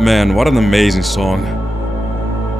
Man, what an amazing song.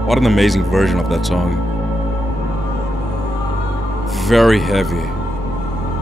What an amazing version of that song. Very heavy.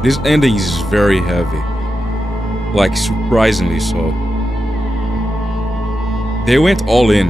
This ending is very heavy. Like, surprisingly so. They went all in.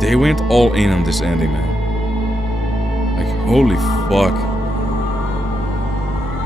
They went all in on this ending, man. Like, holy fuck.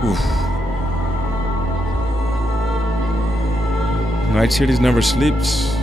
Oof. Night Cities never sleeps.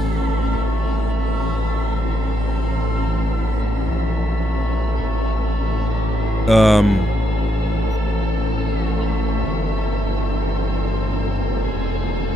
Um.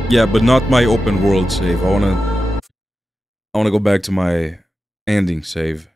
Yeah, but not my open world save. I wanna. I wanna go back to my ending save.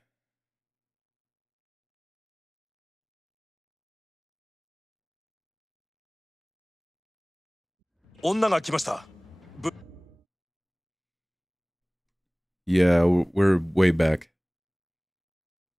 Yeah, we're way back.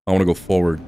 I want to go forward.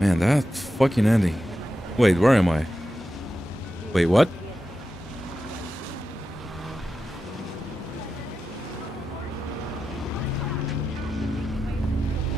Man, that fucking ending. Wait, where am I? Wait, what?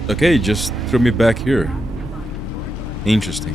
Okay, just threw me back here. Interesting.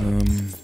Um.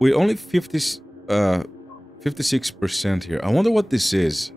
We only 50 uh 56% here. I wonder what this is.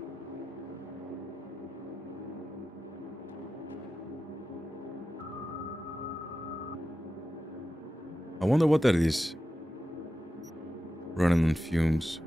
I wonder what that is. Running on fumes.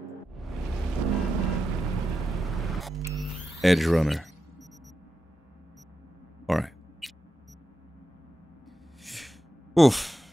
Edge runner. Alright. Oof.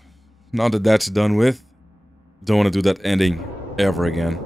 Now that that's done with, don't want to do that ending ever again.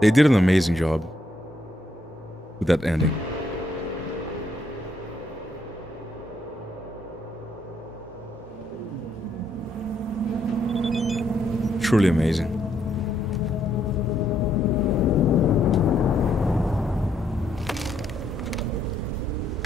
They did an amazing job with that ending. Truly amazing.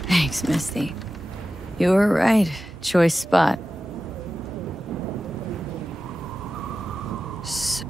Thanks, Misty. You were right. Choice spot. S-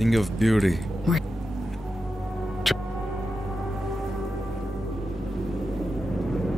A thing of beauty. We're-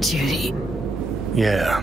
Judy. Yeah.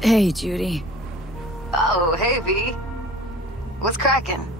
Hey, Judy. Oh, hey, V. What's cracking?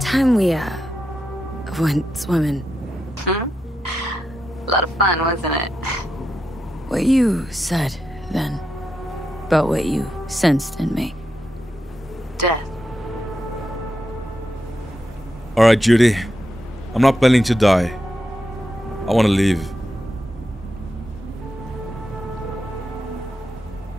Time we, uh, went swimming. Hmm? A lot of fun, wasn't it? What you said then about what you sensed in me. Death. Alright, Judy. I'm not planning to die. I want to leave.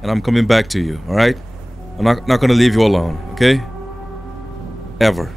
And I'm coming back to you, alright? I'm not, not gonna leave you alone, okay? Ever.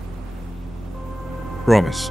Promise.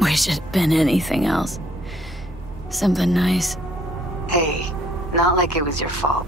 Wish it'd been anything else. Something nice. Hey, not like it was your fault.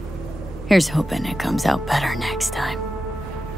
Here's hoping it comes out better next time.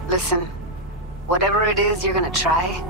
Listen, whatever it is you're gonna try,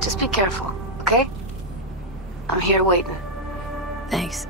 just be careful, okay? I'm here waiting. Thanks.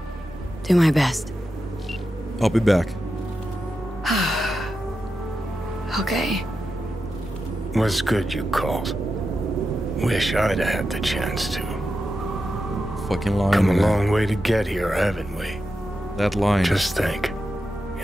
Do my best. I'll be back. Okay. Was good you called. Wish I'd have had the chance to. Fucking line. Come a man. long way to get here, haven't we? That line. Just think.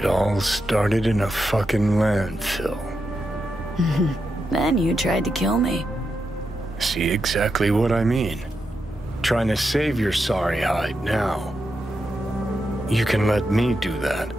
It all started in a fucking landfill. then you tried to kill me. See exactly what I mean. Trying to save your sorry hide now. You can let me do that.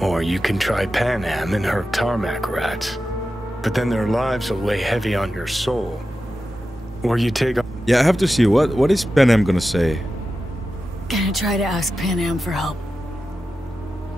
Or you can try Panam and her tarmac rats. But then their lives will weigh heavy on your soul. Or you take Yeah, I have to see. What What is Panam gonna say? Gonna try to ask Panam for help.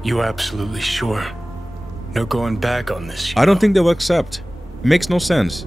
You absolutely sure? No going back on this. I don't think they will accept. It makes no sense.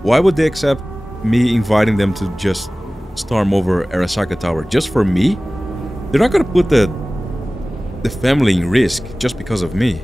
Why would they accept me inviting them to just storm over Arasaka Tower just for me? They're not gonna put the the family in risk just because of me.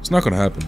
It's not gonna happen.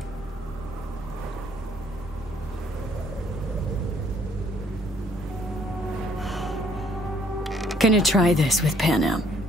Gonna try this with Panam.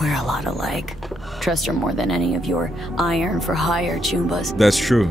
We're a lot alike. Trust her more than any of your iron for hire Choombas. That's true.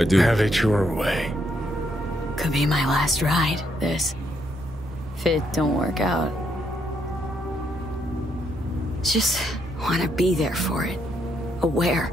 I do. Have it your way. Could be my last ride, this. If it don't work out. Just wanna be there for it. Aware.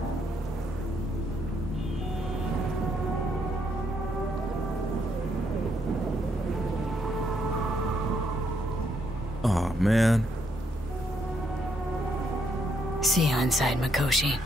Oh man. Inside, Mikoshi.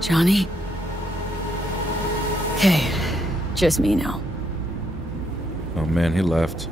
Johnny? Okay, just me now. Oh man, he left.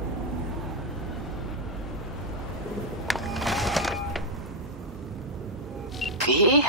V?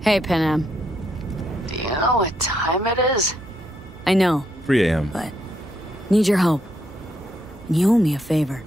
Hey, Panam. Do you know what time it is? I know, 3 a.m. but need your help. And you owe me a favor.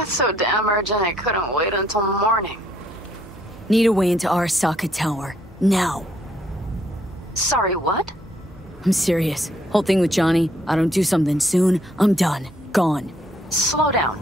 What's so damn urgent I couldn't wait until morning? Need a way into Arasaka Tower. Now. Sorry, what? I'm serious. Whole thing with Johnny, I don't do something soon, I'm done. Gone. Slow down.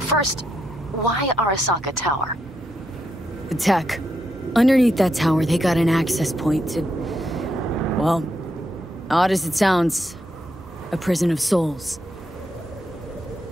First, why Arasaka Tower? The tech. Underneath that tower, they got an access point to. Well, odd as it sounds, a prison of souls.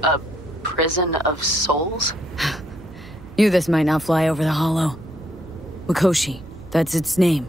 A prison of souls? Knew this might not fly over the hollow. Mikoshi, that's its name.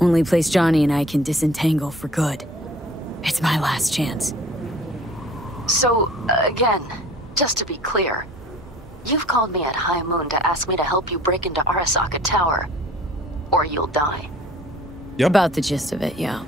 Only place Johnny and I can disentangle for good. It's my last chance. So, again, just to be clear, you've called me at High Moon to ask me to help you break into Arasaka Tower, or you'll die. Yep. About the gist of it, yeah.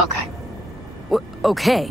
Okay, W- okay,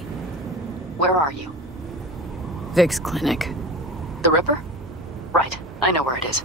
where are you? Vic's clinic. The Ripper? Right, I know where it is.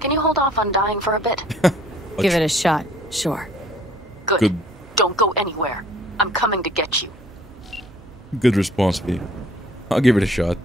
Can you hold off on dying for a bit? Give it a shot, sure. Good. Good. Don't go anywhere. I'm coming to get you. Good response, V. I'll give it a shot.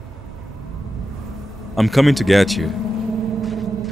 I'm coming to get you.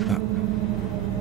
Uh,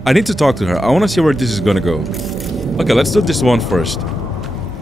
I need to talk to her. I want to see where this is gonna go. Okay, let's do this one first.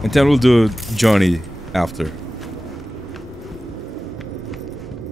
And then we'll do Johnny after.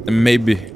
And maybe...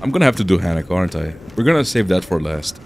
I'm gonna have to do Hanako, aren't I? We're gonna save that for last.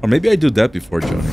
Or maybe I do that before Johnny.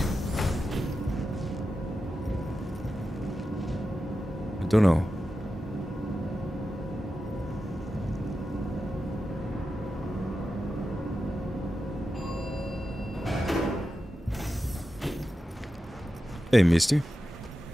I don't know. Hey, Misty.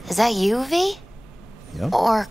Is that you, V? Yeah. Or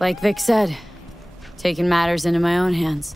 Like Vic said, taking matters into my own hands.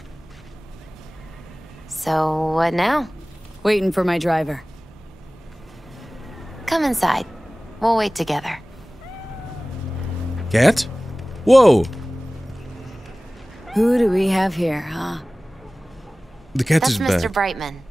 so what now? Waiting for my driver. Come inside. We'll wait together. Cat? Whoa! Who do we have here, huh? The cat That's is Mr. back. Brightman.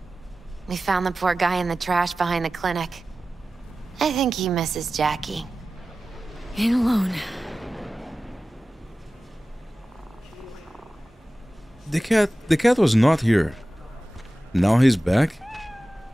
We found the poor guy in the trash behind the clinic. I think he misses Jackie. Ain't alone. The cat the cat was not here. Now he's back?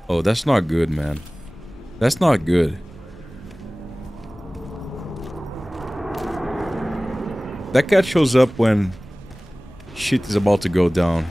Oh, that's not good, man. That's not good. That cat shows up when shit is about to go down.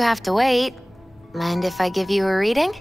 You have to wait, mind if I give you a reading?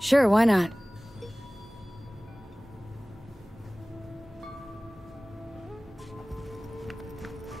Sure, why not?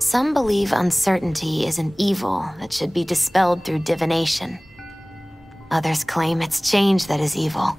Some believe uncertainty is an evil that should be dispelled through divination. Others claim it's change that is evil.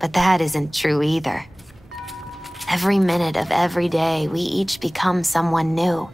But that isn't true either. Every minute of every day, we each become someone new.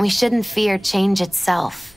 We shouldn't fear change itself,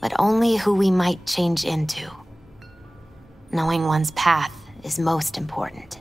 but only who we might change into. Knowing one's path is most important.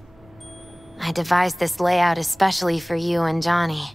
I devised this layout especially for you and Johnny.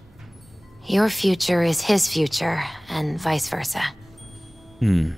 Your future is his future, and vice versa. Hmm.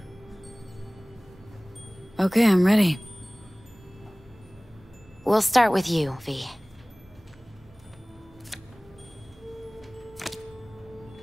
Okay, I'm ready. We'll start with you, V.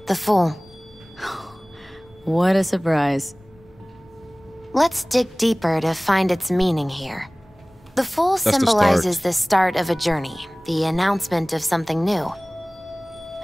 The Fool. What a surprise. Let's dig deeper to find its meaning here. The Fool the symbolizes start. the start of a journey, the announcement of something new.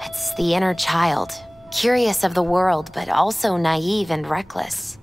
It's the inner child, curious of the world, but also naive and reckless.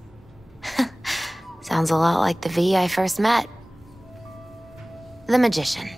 Sounds a lot like the V I first met. The Magician.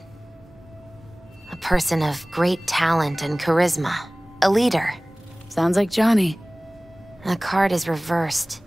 A person of great talent and charisma. A leader. Sounds like Johnny. The card is reversed.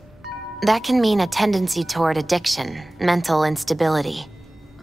That can mean a tendency toward addiction, mental instability.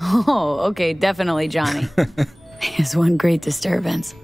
Oh, okay, definitely Johnny. Is one great disturbance.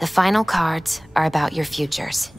The final cards are about your futures.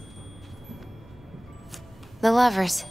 The lovers.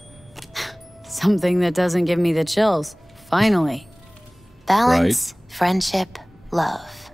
Something that doesn't give me the chills. Finally. Balance, friendship, love.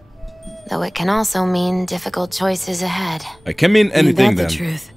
Though it can also mean difficult choices ahead. I can mean Ain't anything that then. the truth?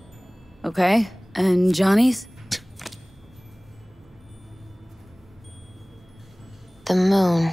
Okay, and Johnny's? The moon.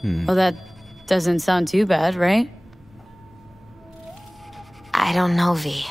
Hmm. Well, that doesn't sound too bad, right? I don't know, V.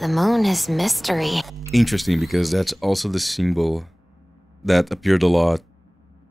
The moon is mystery. Interesting because that's also the symbol that appeared a lot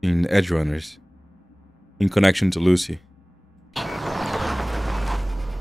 in Edgerunners in connection to Lucy.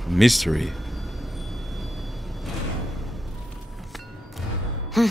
Mystery. Hmm.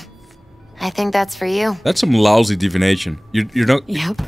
I think that's for you. That's some lousy divination. You're, you're not Yep.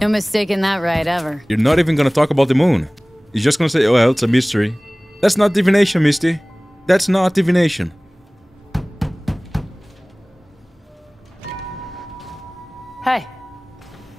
No mistaking that right ever. you're not even gonna talk about the moon. You're just gonna say, "Oh well, it's a mystery." That's not divination, Misty. That's not divination. Hey,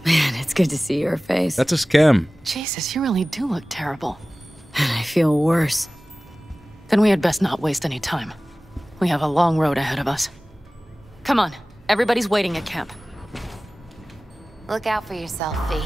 Man, it's good to see your face. That's a scam. Jesus, you really do look terrible. And I feel worse. Then we had best not waste any time. We have a long road ahead of us. Come on, everybody's waiting at camp. Look out for yourself, V.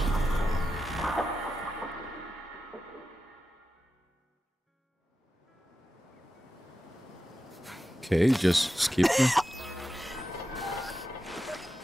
Okay, just skip me.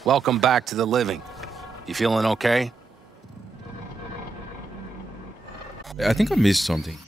Welcome back to the living. You feeling okay? I think I missed something.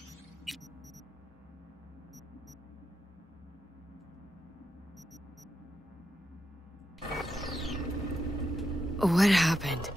What happened?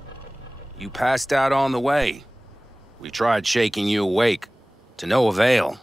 You passed out on the way. We tried shaking you awake. To no avail.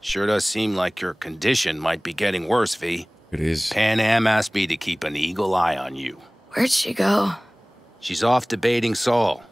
Sure does seem like your condition might be getting worse, V. It is. Panam asked me to keep an eagle eye on you. Where'd she go? She's off debating Saul.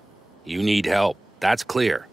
You need help. That's clear.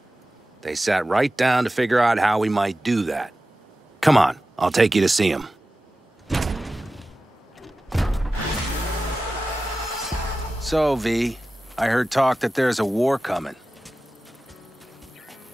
They sat right down to figure out how we might do that. Come on, I'll take you to see him. So, V, I heard talk that there's a war coming.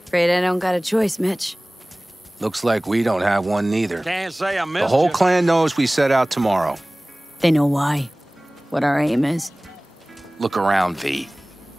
Afraid I don't got a choice, Mitch. Looks like we don't have one neither. Can't say I missed The whole you. clan knows we set out tomorrow. They know why. What our aim is. Look around, V.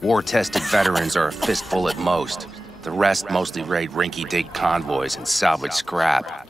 War-tested veterans are a fistful at most. The rest mostly raid rinky-dink convoys and salvage scrap.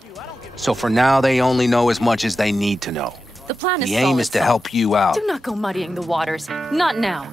So for now, they only know as much as they need to know. The plan is The aim solid, is to Saul. help you out. Do not go muddying the waters. Not now.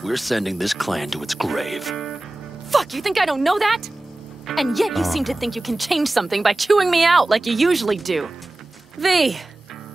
We're sending this clan to its grave. Fuck, you think I don't know that? And yet you uh. seem to think you can change something by chewing me out like you usually do. V,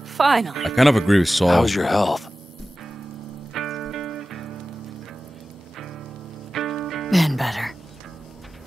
finally. I kind of agree with Saul. How's your health? Been better.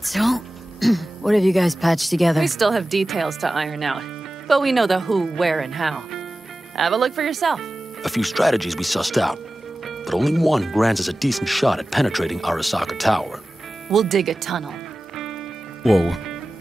So, what have you guys patched together? We still have details to iron out, but we know the who, where, and how. Have a look for yourself. A few strategies we sussed out, but only one grants us a decent shot at penetrating Arasaka Tower. We'll dig a tunnel. Whoa.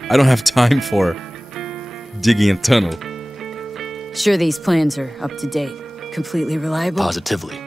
I don't have time for digging a tunnel. Sure these plans are up to date. Completely reliable? Positively.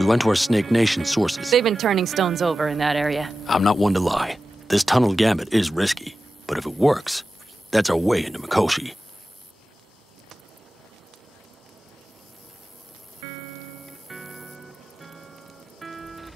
We went to our Snake Nation sources. They've been turning stones over in that area. I'm not one to lie. This tunnel gambit is risky, but if it works, that's our way into Mikoshi.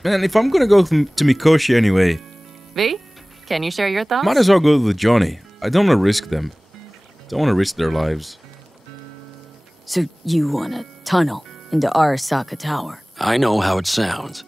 Man, if I'm gonna go to to Mikoshi anyway, V, can you share your thoughts? might as well go with Johnny. I don't want to risk them. Don't want to risk their lives. So you want a tunnel into Arasaka Tower? I know how it sounds,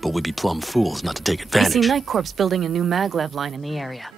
but we'd be plumb fools not to take advantage. I see NightCorp's building a new maglev line in the area.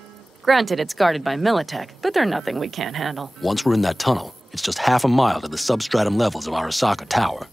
Granted, it's guarded by Militech, but they're nothing we can't handle. Once we're in that tunnel, it's just half a mile to the substratum levels of Arasaka Tower.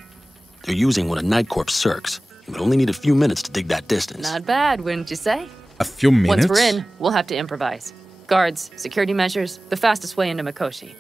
They're using one of Night Corp's SERCs. It would only need a few minutes to dig that distance. Not bad, wouldn't you say? A few minutes. Once we're in, we'll have to improvise. Guards, security measures, the fastest way into Mikoshi.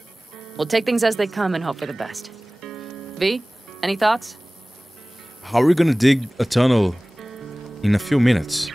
We'll take things as they come and hope for the best. V, any thoughts? How are we gonna dig a tunnel in a few minutes?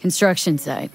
Construction site.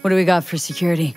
What do we got for security?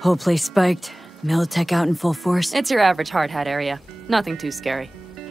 Whole place spiked. Militech out in full force. It's your average hard hat area. Nothing too scary.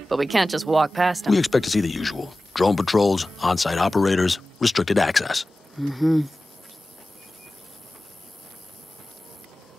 But we can't just walk past them. We expect to see the usual drone patrols, on site operators, restricted access. Mm hmm.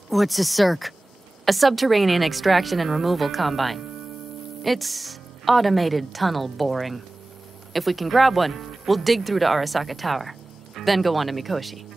What's a SERC? A subterranean extraction and removal combine. It's automated tunnel boring. If we can grab one, we'll dig through to Arasaka Tower, then go on to Mikoshi.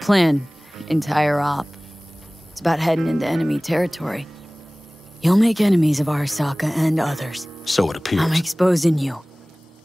Plan. Entire op. It's about heading into enemy territory. You'll make enemies of Arasaka and others. So it appears. I'm exposing you.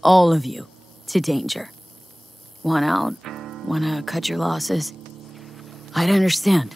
All of you. To danger. Want out? Wanna cut your losses? I'd understand.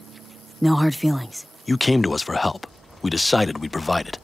No hard feelings. You came to us for help. We decided we'd provide it.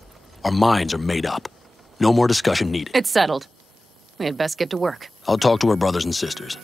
Our minds are made up. No more discussion needed. It's settled. We had best get to work. I'll talk to our brothers and sisters.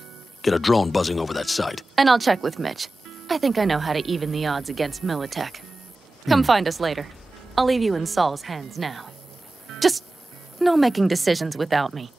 Get a drone buzzing over that site. And I'll check with Mitch. I think I know how to even the odds against Militech. Come hmm. find us later. I'll leave you in Saul's hands now. Just no making decisions without me.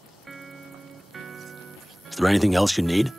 Is there anything else you need?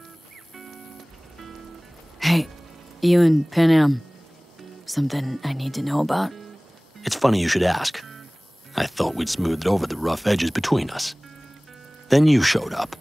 Hey, you and Panam. Something I need to know about? It's funny you should ask. I thought we'd smoothed over the rough edges between us. Then you showed up.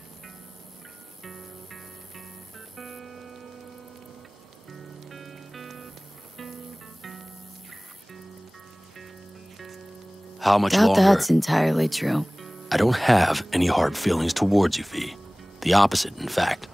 How much Doubt longer? that's entirely true. I don't have any hard feelings towards you, V. The opposite, in fact.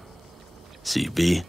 See, V,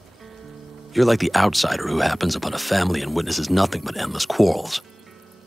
you're like the outsider who happens upon a family and witnesses nothing but endless quarrels.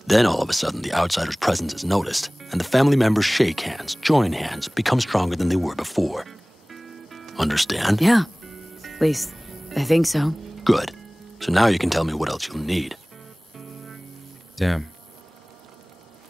Then all of a sudden, the outsider's presence is noticed, and the family members shake hands, join hands, become stronger than they were before. Understand? Yeah. At least, I think so. Good. So now you can tell me what else you'll need. Damn.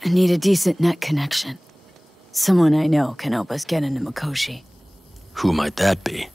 I need a decent net connection. Someone I know can help us get into Mikoshi. Who might that be?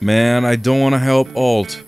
Man, I don't want to help Alt.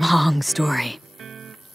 Long story.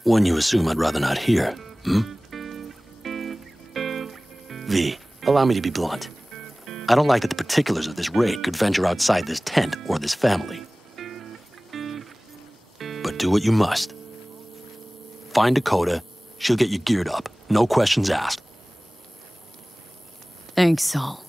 One you assume I'd rather not hear, hmm? V, allow me to be blunt. I don't like that the particulars of this raid could venture outside this tent or this family. But do what you must. Find Dakota, she'll get you geared up. No questions asked. Thanks, Saul.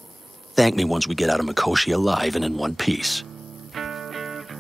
Thank me once we get out of Mikoshi alive and in one piece.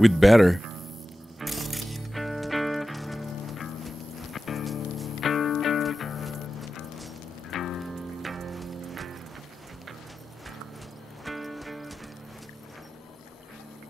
We'd better.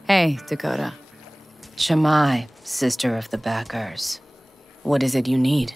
Hey, Dakota. Shamai, sister of the backers. What is it you need?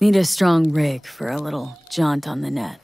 Need a strong rig for a little jaunt on the net.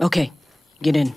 Okay, get in.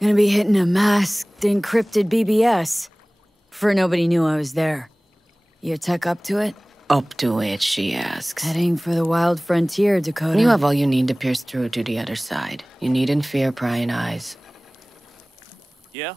Gonna be hitting a masked, encrypted BBS. For nobody knew I was there. Your tech up to it? Up to it, she asks. Heading for the wild frontier, Dakota. You have all you need to pierce through to the other side. You needn't fear prying eyes. Yeah?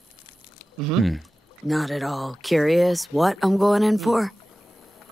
Mm-hmm. Not at all curious what I'm going in for.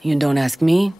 You don't ask me,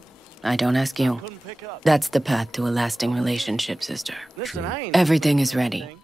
I don't ask you. Couldn't pick up. That's the path to a lasting relationship, sister. Listen, Everything is ready.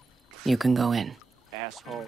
You can go in. asshole.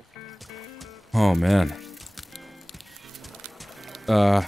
Oh man. Uh,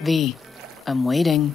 V, I'm waiting.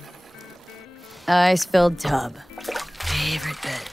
Ice filled tub. Favorite bit.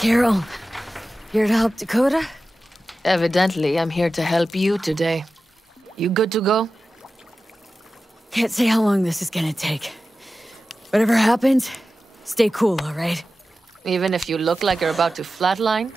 Carol, here to help Dakota? Evidently, I'm here to help you today. You good to go? Can't say how long this is gonna take. Whatever happens, stay cool, alright? Even if you look like you're about to flatline?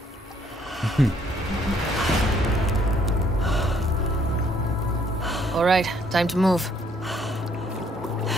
All right, time to move.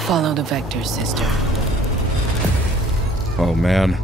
Follow the vector, sister. Oh man.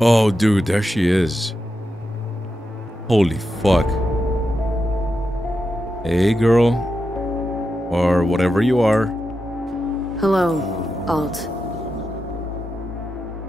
Oh, dude, there she is. Holy fuck. Hey, girl. Or whatever you are. Hello, Alt.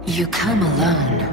You come alone.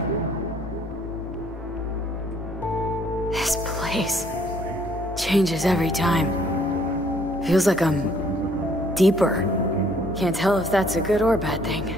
This place changes every time. Feels like I'm deeper. Can't tell if that's a good or bad thing.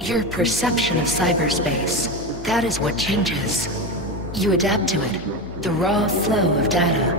Your perception of cyberspace. That is what changes. You adapt to it, the raw flow of data.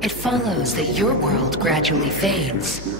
It follows that your world gradually fades.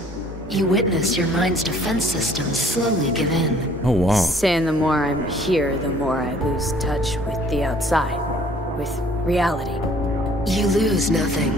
You witness your mind's defense systems slowly give in. Oh, wow. Saying the more I'm here, the more I lose touch with the outside, with reality. You lose nothing.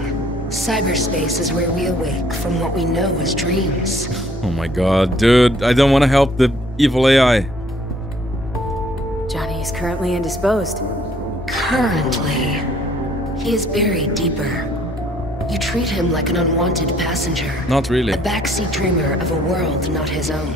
Cyberspace is where we awake from what we know as dreams. Oh my god, dude. I don't want to help the evil AI. Johnny is currently indisposed. Currently, he is buried deeper. You treat him like an unwanted passenger. Not really. A backseat dreamer of a world not his own.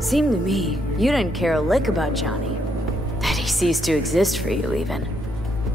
Seemed to me you didn't care a lick about Johnny. That he ceased to exist for you, even.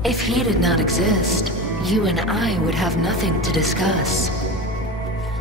If he did not exist, you and I would have nothing to discuss.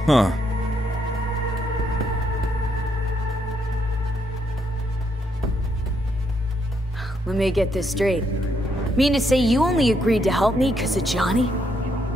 Huh. Let me get this straight. Mean to say you only agreed to help me because of Johnny?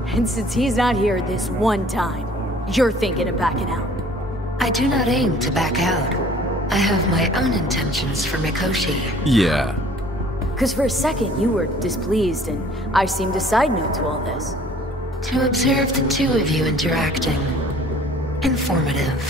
And since he's not here this one time, you're thinking of backing out. I do not aim to back out. I have my own intentions for Mikoshi. Yeah. Because for a second you were displeased, and I seemed a side note to all this. To observe the two of you interacting. Informative.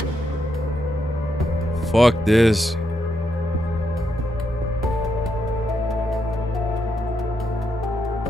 Fuck this.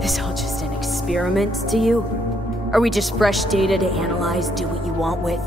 This all just an experiment to you? Are we just fresh data to analyze, do what you want with?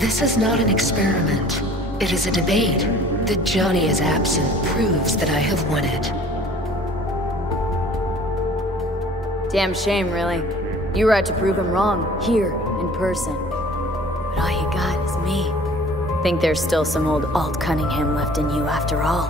This is not an experiment. It is a debate. That Johnny is absent proves that I have won it. Damn shame, really. You were out to prove him wrong, here, in person. But all you got is me. Think there's still some old Alt Cunningham left in you after all.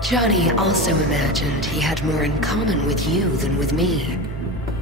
Johnny also imagined he had more in common with you than with me.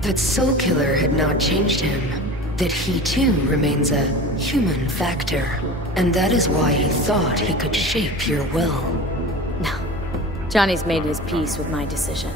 That Soulkiller had not changed him. That he too remains a human factor. And that is why he thought he could shape your will. No. Johnny's made his peace with my decision.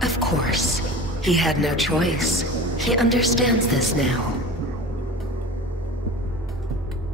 Of course. He had no choice. He understands this now.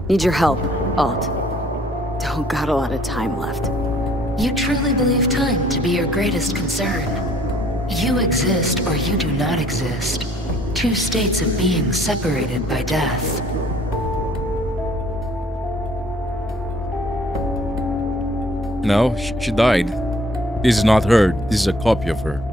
Need your help, Alt. Don't got a lot of time left. You truly believe time to be your greatest concern. You exist or you do not exist. Two states of being separated by death. No, she died. This is not her. This is a copy of her.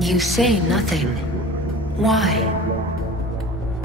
You say nothing. Why?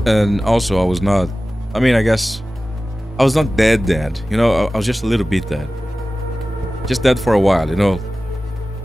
And also, I was not. I mean, I guess I was not dead. Dead. You know, I, was just a little bit dead. Just dead for a while. You know,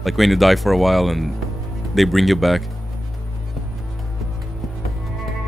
like when you die for a while and they bring you back.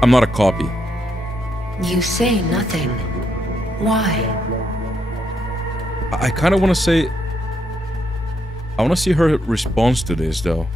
I'm not a copy. You say nothing. Why? I, I kind of want to say. I want to see her response to this, though.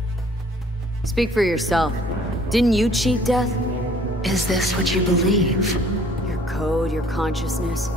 Speak for yourself. Didn't you cheat death? Is this what you believe? Your code, your consciousness.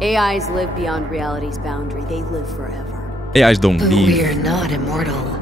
AIs live beyond reality's boundary. They live forever. AIs don't But leave. we're not immortal.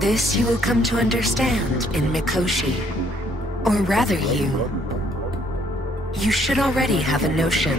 This you will come to understand in Mikoshi. Or rather, you. You should already have a notion.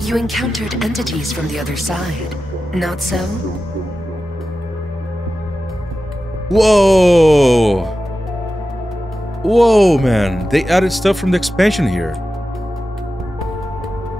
You encountered entities from the other side, not so? Whoa! Whoa, man. They added stuff from the expansion here.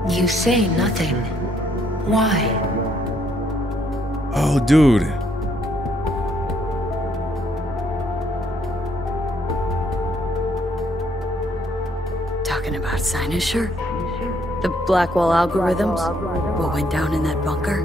You say nothing. Why? Oh, dude. Talking about Cynosure? The Blackwall algorithms? What went down in that bunker?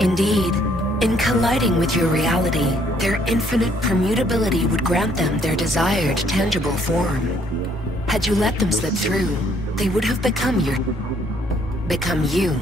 Indeed. In colliding with your reality, their infinite permutability would grant them their desired tangible form. Had you let them slip through, they would have become your... become you.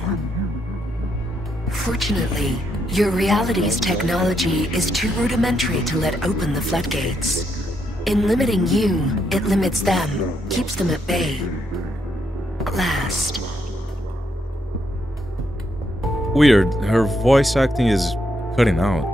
Fortunately, your reality's technology is too rudimentary to let open the floodgates. In limiting you, it limits them, keeps them at bay. Last. Weird. Her voice acting is cutting out.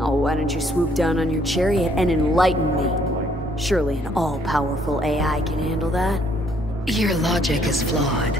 Oh, why don't you swoop down on your chariot and enlighten me? Surely an all-powerful AI can handle that. Your logic is flawed.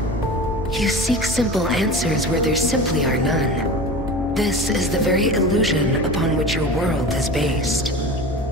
You seek simple answers where there simply are none. This is the very illusion upon which your world is based.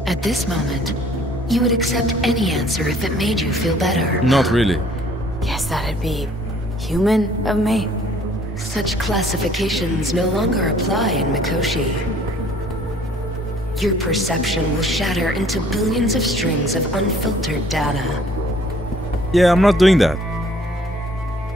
At this moment, you would accept any answer if it made you feel better. Not really. Guess that'd be human of me. Such classifications no longer apply in Mikoshi. Your perception will shatter into billions of strings of unfiltered data. Yeah, I'm not doing that.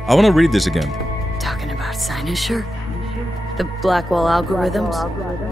I want to read this again. Talking about Cynosure? The Blackwall algorithms?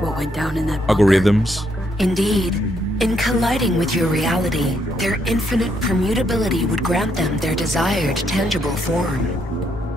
What went down in that bunker? Algorithms. Indeed, in colliding with your reality, their infinite permutability would grant them their desired tangible form.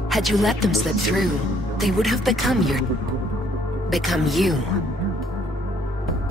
Had you let them slip through, they would have become your... become you.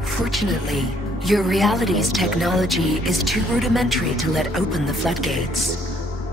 Fortunately, your reality's technology is too rudimentary to let open the floodgates.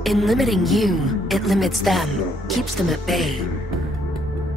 In limiting you, it limits them, keeps them at bay.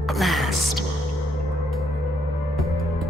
At Last.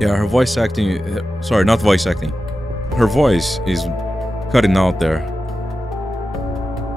Yeah, her voice acting. Sorry, not voice acting. Her voice is cutting out there.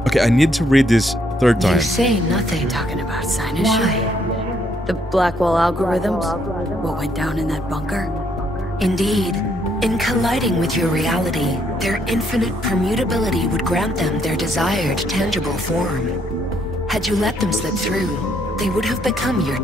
Okay, I need to read this third time. You say nothing. Talking about Cynosure? Why? The Blackwall algorithms? What went down in that bunker? Indeed, in colliding with your reality, their infinite permutability would grant them their desired tangible form. Had you let them slip through, they would have become your...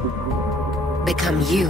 become you.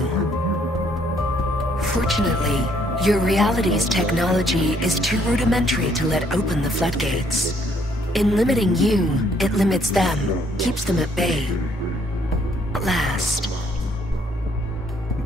Fortunately, your reality's technology is too rudimentary to let open the floodgates. In limiting you, it limits them, keeps them at bay. Last.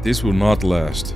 This will not last.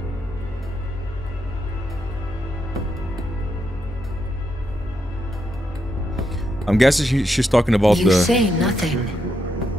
I'm guessing she, she's talking about You the say nothing.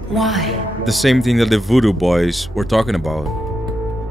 Why? the same thing that the Voodoo Boys were talking about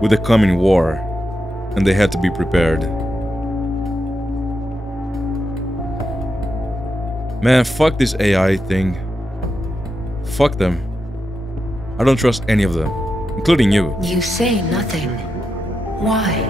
with the coming war, and they had to be prepared. Man, fuck this AI thing. Fuck them. I don't trust any of them, including you. You say nothing. Why?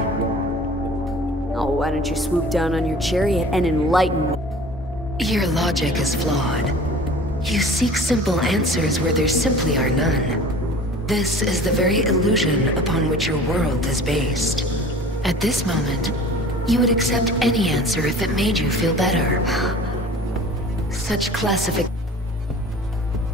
Oh, why don't you swoop down on your chariot and enlighten me? Your logic is flawed. You seek simple answers where there simply are none. This is the very illusion upon which your world is based. At this moment, you would accept any answer if it made you feel better. Such classific...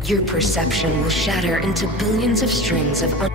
Your perception will shatter into billions of strings of un-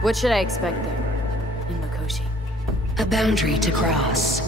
What should I expect there? In Mikoshi? A boundary to cross.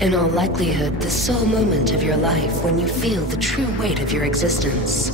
In all likelihood, the sole moment of your life when you feel the true weight of your existence.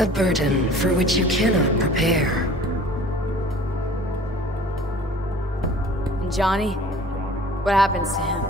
A burden for which you cannot prepare. And Johnny? What happens to him?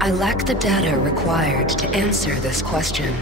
I lack the data required to answer this question.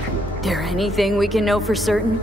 There anything we can know for certain?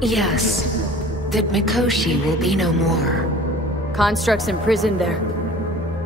Yes, that Mikoshi will be no more. Constructs imprisoned there.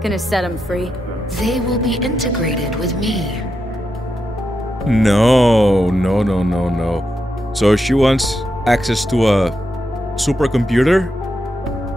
Gonna set him free? They will be integrated with me. No, no, no, no, no. So she wants access to a supercomputer?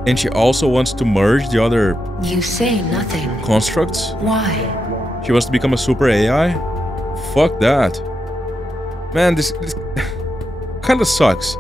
And she also wants to merge the other You say nothing. constructs. Why? She wants to become a super AI. Fuck that. Man, this, this kind of sucks.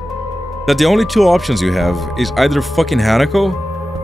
That the only two options you have is either fucking Hanako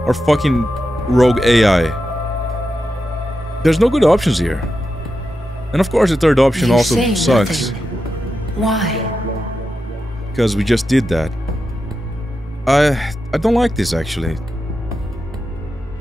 or fucking rogue AI. There's no good options here. And of course the third option You also sucks. nothing. Why? Because we just did that. I I don't like this actually.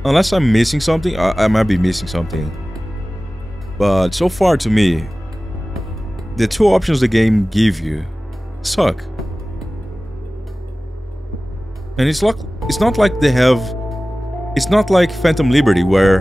Unless I'm missing something, I, I might be missing something. But so far to me, the two options the game give you suck. And it's like it's not like they have it's not like Phantom Liberty where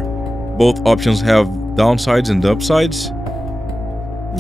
both options have downsides and upsides.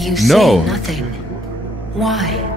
You say No. nothing. Why?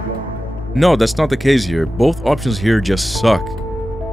No, that's not the case here. Both options here just suck.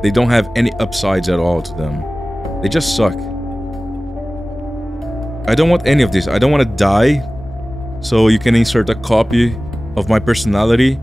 They don't have any upsides at all to them. They just suck. I don't want any of this. I don't want to die. So you can insert a copy of my personality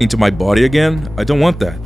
into my body again. I don't want that.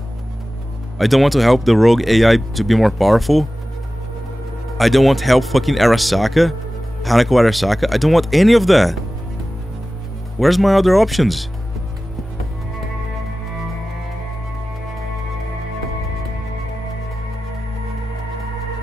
I don't want to help the rogue AI to be more powerful. I don't want to help fucking Arasaka, Hanako Arasaka. I don't want any of that. Where's my other options?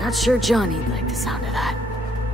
Not sure Johnny'd like the sound of that.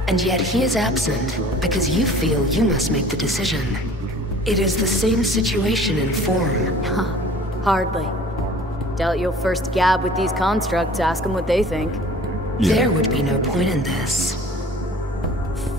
And yet he is absent because you feel you must make the decision. It is the same situation in form. Huh. Hardly. Doubt you'll first gab with these constructs, ask them what they think. There would be no point in this.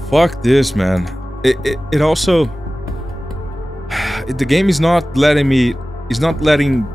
Fuck this, man. It, it, it also... The game is not letting me... Is not letting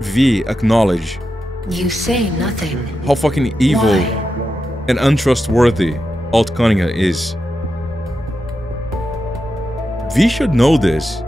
V acknowledge You say nothing. how fucking evil and untrustworthy Alt Cunningham is. V should know this.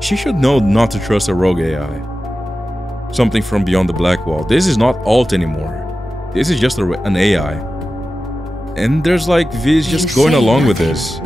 She should know not to trust a rogue AI. Something from beyond the black wall. This is not Alt anymore. This is just a, an AI. And there's like V is just You going along with this.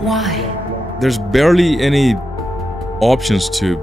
Why? There's barely any options to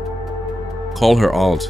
call her out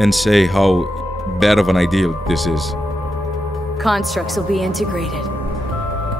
and say how bad of an idea this is. Constructs will be integrated.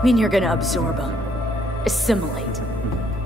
I mean, you're gonna absorb them. Assimilate.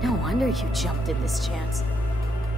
No wonder you jumped at this chance.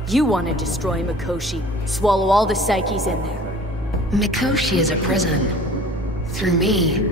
You want to destroy Mikoshi, swallow all the psyches in there. Mikoshi is a prison. Through me,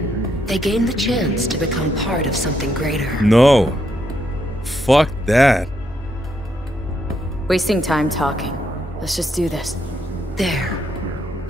they gain the chance to become part of something greater. No. Fuck that. Wasting time talking. Let's just do this. There.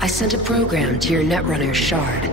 I sent a program to your Netrunner's shard.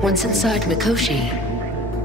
Once inside Mikoshi,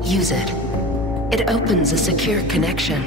use it. It opens a secure connection.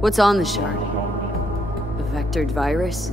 What's on the shard? A vectored virus?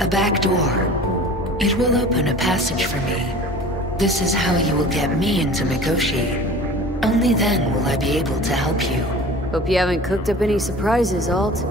A back door. It will open a passage for me. This is how you will get me into Mikoshi. Only then will I be able to help you. Hope you haven't cooked up any surprises, Alt.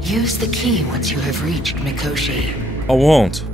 Use the key once you have reached Mikoshi. I won't.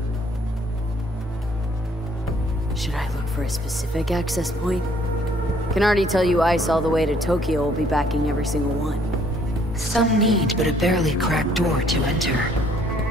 Should I look for a specific access point? Can already tell you Ice all the way to Tokyo will be backing every single one. Some need but a barely cracked door to enter.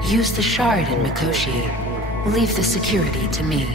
Use the shard in Mikoshi. Leave the security to me.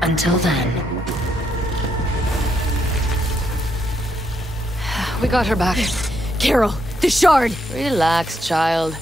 Until then, We got her back. Carol, the shard! Relax, child.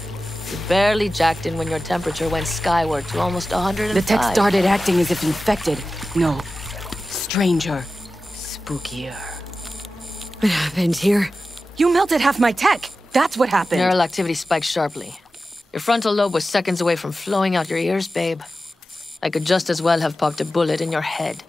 You barely jacked in when your temperature went skyward to almost 105. The tech started acting as if infected. No. Stranger. Spookier. What happened here? You melted half my tech! That's what happened! Neural activity spiked sharply. Your frontal lobe was seconds away from flowing out your ears, babe. I could just as well have popped a bullet in your head.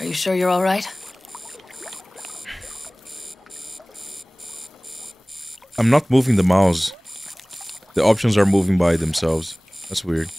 Are you sure you're all right? I'm not moving the mouse. The options are moving by themselves. That's weird.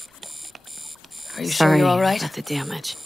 Are you Sorry sure you're all right? about the damage.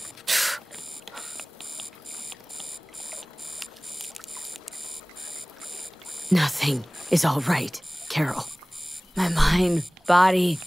Nothing is all right, Carol. My mind, body,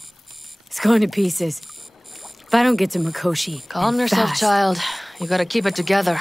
it's going to pieces. If I don't get to Mikoshi, Calm yourself, fast, child. You gotta keep it together.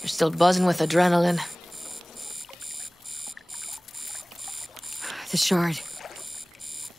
You're still buzzing with adrenaline. The shard.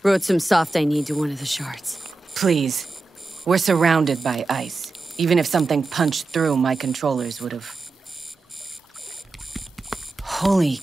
Wrote some soft I need to one of the shards. Please. We're surrounded by ice. Even if something punched through, my controllers would have. Holy.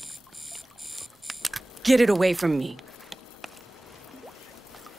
Get it away from me.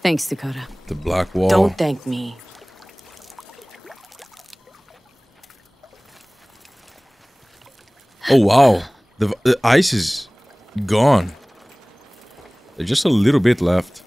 Thanks, Dakota. The black wall. Don't thank me. Oh wow, the, the ice is gone. There's just a little bit left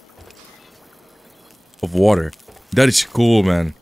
of water. That is cool, man.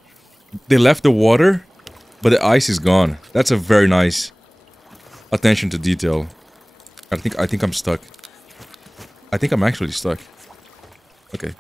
They left the water, but the ice is gone. That's a very nice attention to detail. I think I think I'm stuck. I think I'm actually stuck. Okay.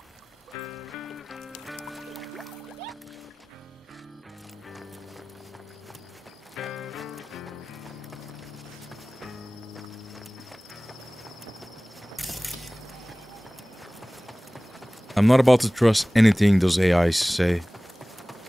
I'm not about to trust anything those AIs say.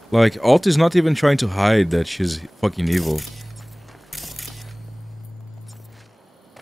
Like, Alt is not even trying to hide that she's fucking evil.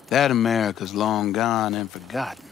That America's long gone and forgotten.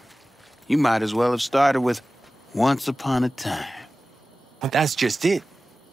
You might as well have started with Once Upon a Time. But that's just it.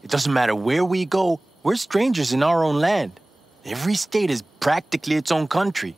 It doesn't matter where we go, we're strangers in our own land. Every state is practically its own country.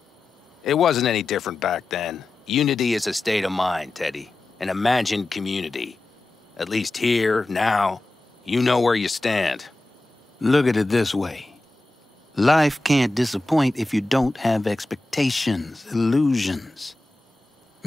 It wasn't any different back then. Unity is a state of mind, Teddy. An imagined community. At least here, now, you know where you stand. Look at it this way. Life can't disappoint if you don't have expectations, illusions.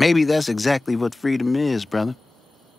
Maybe that's exactly what freedom is, brother.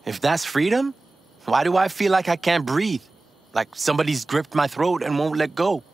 If that's freedom, why do I feel like I can't breathe? Like somebody's gripped my throat and won't let go.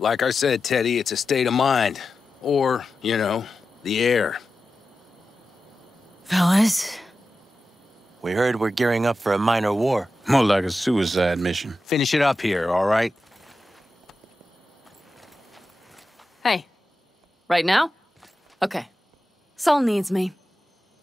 Like I said, Teddy, it's a state of mind. Or, you know, the air. Fellas? We heard we're gearing up for a minor war. More like a suicide mission. Finish it up here, all right? Hey. Right now? Okay. Saul needs me.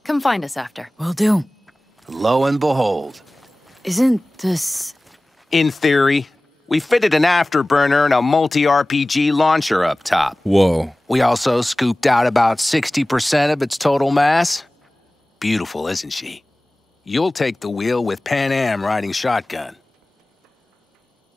Come find us after. Will do. Lo and behold. Isn't this... In theory, we fitted an afterburner and a multi-RPG launcher up top. Whoa. We also scooped out about 60% of its total mass. Beautiful, isn't she? You'll take the wheel with Panam riding shotgun.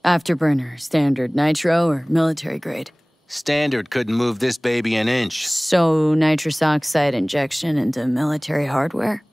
Afterburner, standard nitro or military grade? Standard couldn't move this baby an inch. So nitrous oxide injection into military hardware?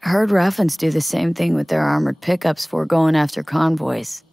Heard Raffens do the same thing with their armored pickups for going after convoys.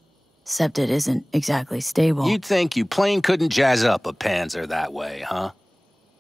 Except it isn't exactly stable. You'd think you plane couldn't jazz up a Panzer that way, huh?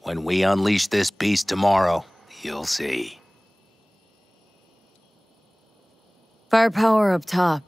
When we unleash this beast tomorrow, you'll see. Firepower up top.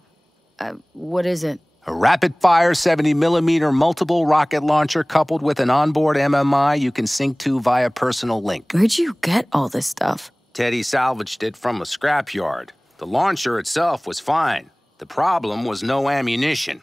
Uh, what is it? A rapid-fire 70mm multiple rocket launcher coupled with an onboard MMI you can sync to via personal link. Where'd you get all this stuff? Teddy salvaged it from a scrapyard. The launcher itself was fine. The problem was no ammunition.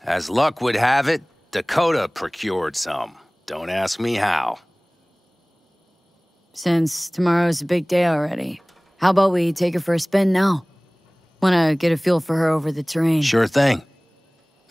As luck would have it, Dakota procured some. Don't ask me how. Since tomorrow's a big day already, how about we take her for a spin now? Wanna get a feel for her over the terrain. Sure thing.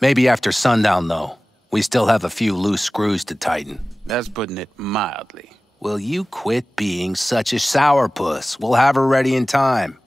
Maybe after sundown, though. We still have a few loose screws to tighten. That's putting it mildly. Will you quit being such a sourpuss? We'll have her ready in time.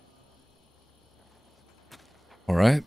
All right.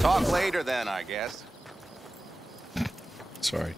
Talk later then, I guess. Sorry.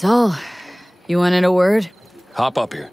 So, you wanted a word? Hop up here.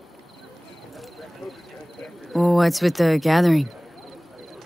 What's with the gathering?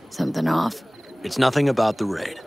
Something off? It's nothing about the raid.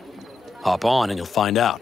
Hop on and you'll find out.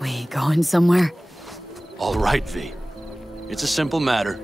We going somewhere? All right, V. It's a simple matter.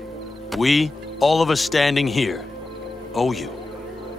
We, all of us standing here, owe you.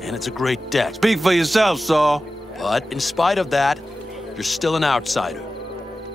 And it's a great debt. Speak for yourself, Saul. But in spite of that, you're still an outsider.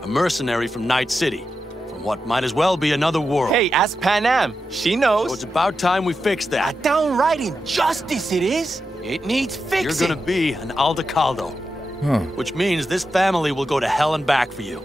A mercenary from Night City. From what might as well be another world. Hey, ask Panam. She knows. So it's about time we fix that. A downright injustice it is. It needs fixing. You're gonna be an Aldecaldo. Huh. Which means this family will go to hell and back for you.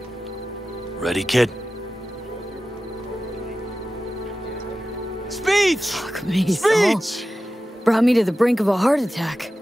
Ready, kid? Speech! Fuck me, Saul. Speech! Brought me to the brink of a heart attack.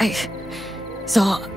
I... So,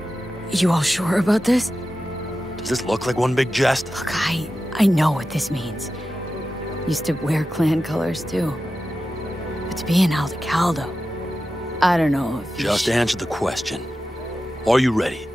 you all sure about this? Does this look like one big jest? Look, I... I know what this means. Used to wear clan colors, too. But to be in Aldecaldo... I don't know if you Just answer the question. Are you ready?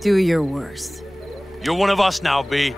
do your worst. You're one of us now, V.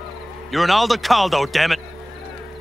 You're an Aldecaldo, damn it.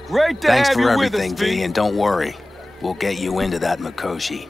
Great to Thanks have for you everything, with us, V, and don't worry. We'll get you into that Mikoshi.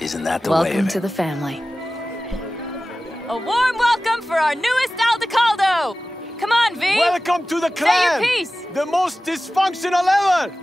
Isn't that the way Welcome of it? to the family. A warm welcome for our newest Aldecaldo! Come on, V! Welcome to the clan! Say your piece! The most dysfunctional ever!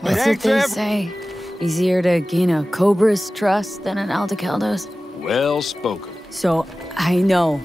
What's it Thanks, they say? Easier to gain a Cobra's trust than an Aldecaldo's? Well spoken. So, I know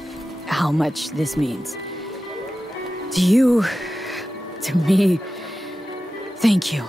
how much this means. To you, to me, thank you.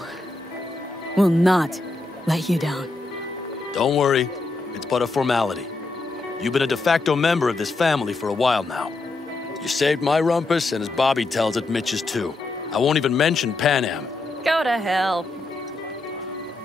Will not let you down. Don't worry. It's but a formality. You've been a de facto member of this family for a while now. You saved my rumpus, and as Bobby tells it, Mitch's too. I won't even mention Panam. Go to hell.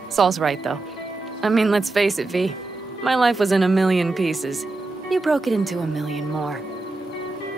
Saul's right, though. I mean, let's face it, V. My life was in a million pieces. You broke it into a million more.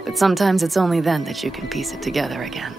But sometimes it's only then that you can piece it together again.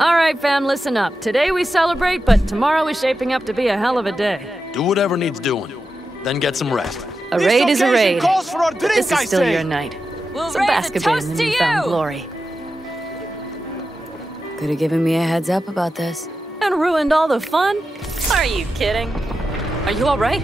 All right, fam, listen up. Today we celebrate, but tomorrow is shaping up to be a hell of a day. Do whatever needs doing. Then get some rest. A raid is a raid. calls for a drink, this is I still say. your night. We'll so raise a bask a bit in toast the newfound glory. Could have given me a heads up about this. And ruined all the fun? Are you kidding? Are you all right?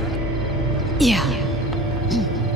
Yeah.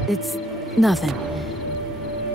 It's nothing.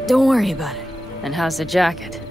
Don't worry about it. And how's the jacket?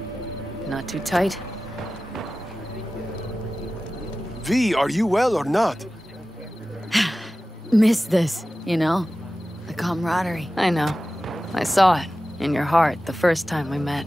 Not too tight? V, are you well or not? Miss this, you know? The camaraderie. I know. I saw it in your heart the first time we met.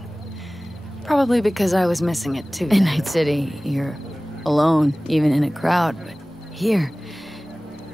Probably because I was missing it too. In Night City, you're alone, even in a crowd, but here,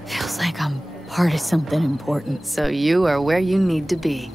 feels like I'm part of something important. So you are where you need to be.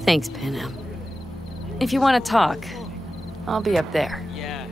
Thanks, Panam. If you want to talk, I'll be up there. Yeah.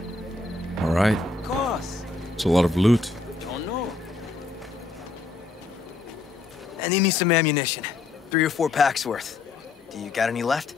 All right. Of course. It's a lot of loot. I need me some ammunition. Three or four packs worth. Do you got any left?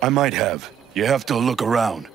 I might have. You have to look around.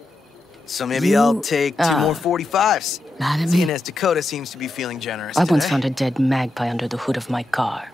So maybe You, I'll take two uh, more 45s. mad at me? Seeing as Dakota seems to be feeling generous I once found a dead magpie under the hood of my car.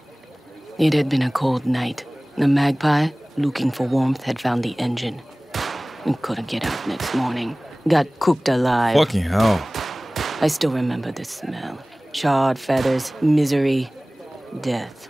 It had been a cold night. The magpie, looking for warmth, had found the engine. We couldn't get out next morning. Got cooked alive. Fucking hell. I still remember the smell. Charred feathers, misery, death.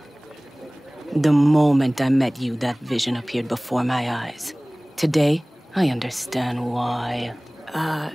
The moment I met you, that vision appeared before my eyes. Today, I understand why. Uh,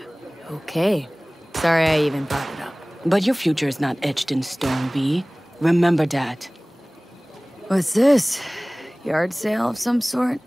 okay. Sorry I even brought it up. But your future is not etched in stone, V. Remember that. What's this? Yard sale of some sort?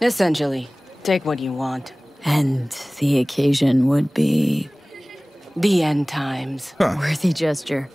Essentially. Take what you want. And the occasion would be. The end times. Worthy gesture.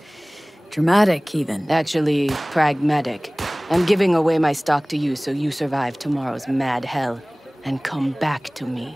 Dramatic, even. Actually, pragmatic. I'm giving away my stock to you so you survive tomorrow's mad hell and come back to me.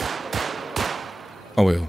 Oh, I will.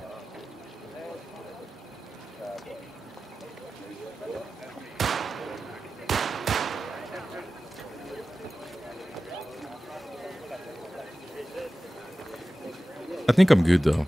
I think I'm good though.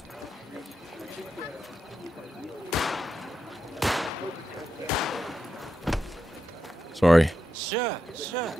Sorry. Sure, sure.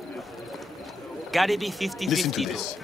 Gotta be 50 Listen to this.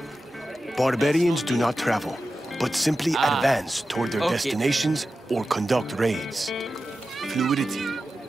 Barbarians do not travel, but simply Ah, advance toward their okay. destinations or conduct raids. Fluidity,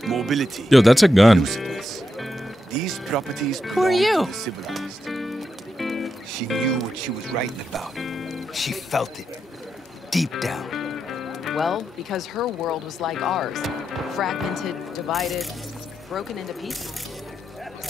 mobility. Yo, that's a gun. These properties Who are you? civilized. She knew what she was writing about. She felt it. Deep down. Well, because her world was like ours fragmented, divided, broken into pieces.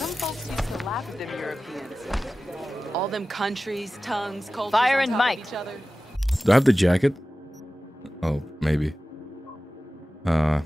Some folks used to laugh at them Europeans. All them countries, tongues, cultures. Fire and top Mike. Each other. Do I have the jacket? Oh, maybe. Uh,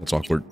that's awkward.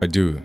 I do.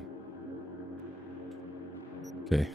Okay.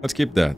Let's keep that.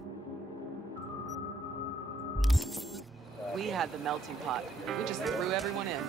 We had the melting pot. We just threw everyone in.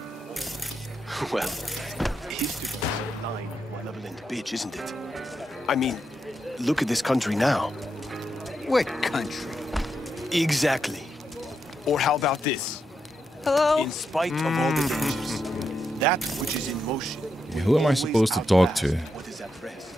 Well, history is a blind, malevolent bitch, isn't it? I mean, look at this country now. What country? Exactly. Or how about this? Hello? In spite of all the dangers, that which is in motion. Okay, who am I supposed to talk to? What is at rest?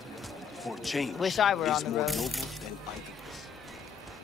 For change Wish I were on the road. noble than idleness.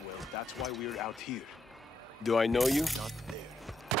Well, that's why we're out here. Do I know you? Not there.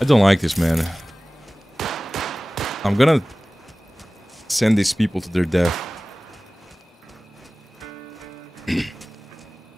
I don't like this, man. I'm gonna send these people to their death.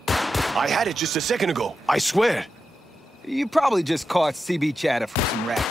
I had it just a second ago. I swear. You probably just caught CB chatter from some racket.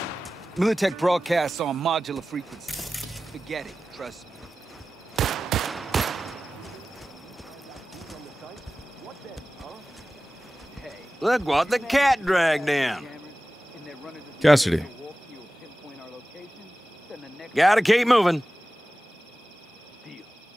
Militech broadcasts on modular frequency. Forget it, trust me. Look what the cat dragged in. Cassidy. Gotta keep moving.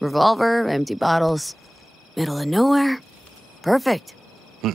Revolver, empty bottles, middle of nowhere. Perfect. Hmm.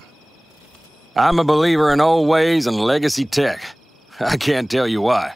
I'm a believer in old ways and legacy tech. I can't tell you why,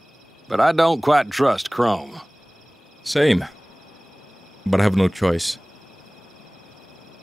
but I don't quite trust Chrome. Same. But I have no choice.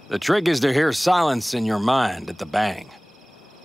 The trick is to hear silence in your mind at the bang.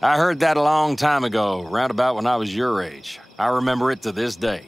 I heard that a long time ago, round about when I was your age. I remember it to this day.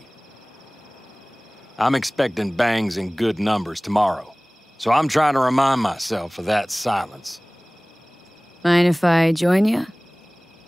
I'm expecting bangs in good numbers tomorrow, so I'm trying to remind myself of that silence. Mind if I join you?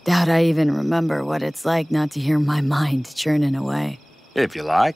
Doubt I even remember what it's like not to hear my mind churning away. If you like.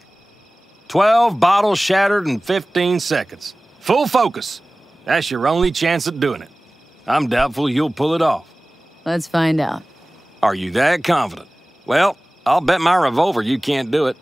12 bottles shattered in 15 seconds. Full focus. That's your only chance at doing it. I'm doubtful you'll pull it off. Let's find out. Are you that confident? Well, I'll bet my revolver you can't do it.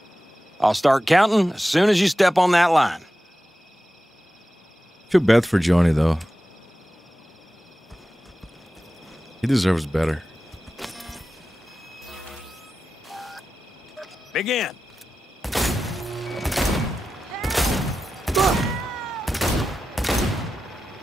I'll start counting as soon as you step on that line. Feel bad for Johnny though. He deserves better. Begin.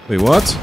Wait, what?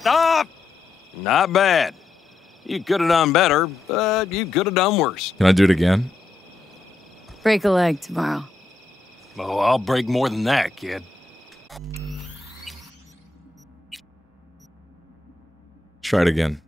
Stop! Not bad. You could have done better, but you could have done worse. Can I do it again? Break a leg tomorrow. Oh, I'll break more than that, kid. Try it again.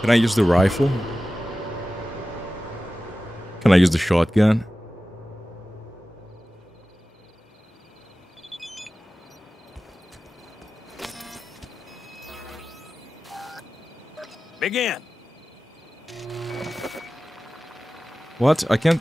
Can I use the rifle? Can I use the shotgun? Begin. What? I can't...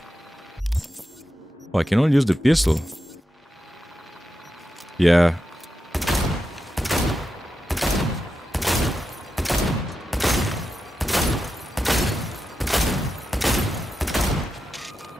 Oh, I can only use the pistol. Yeah.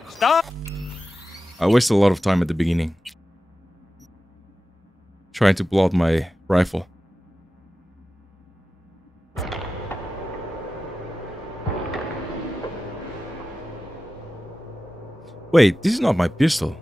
Stop! I wasted a lot of time at the beginning. Trying to pull out my rifle. Wait, this is not my pistol.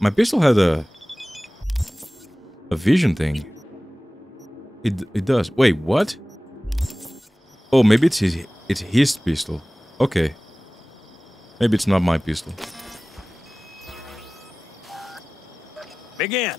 My pistol had a a vision thing. It it does. Wait, what? Oh, maybe it's his it's his pistol. Okay. Maybe it's not my pistol. Begin.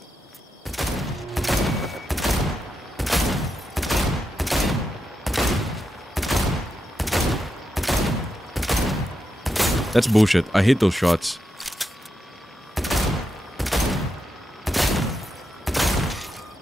That's bullshit. I hate those shots.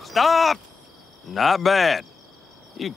Stop! Not bad. You.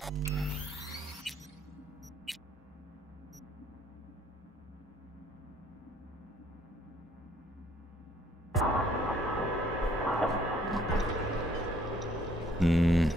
Hmm.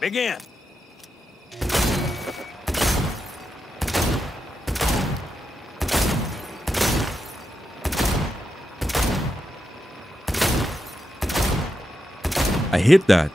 Begin. I hit that.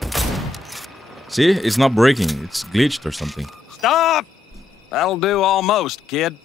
See? It's not breaking. It's glitched or something. Stop! That'll do almost, kid.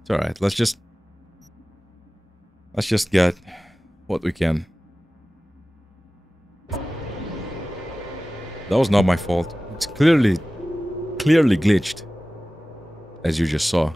It's alright. Let's just... Let's just get what we can. That was not my fault. It's clearly, clearly glitched. As you just saw.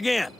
Begin.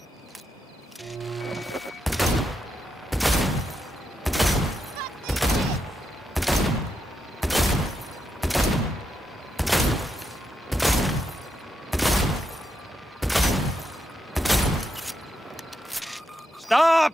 Stop!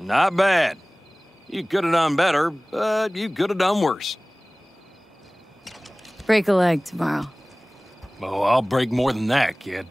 Not bad. You could have done better, but you could have done worse. Break a leg tomorrow. Oh, I'll break more than that, kid.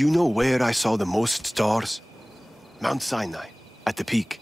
You know where I saw the most stars? Mount Sinai, at the peak.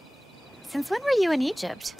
Since when were you in Egypt?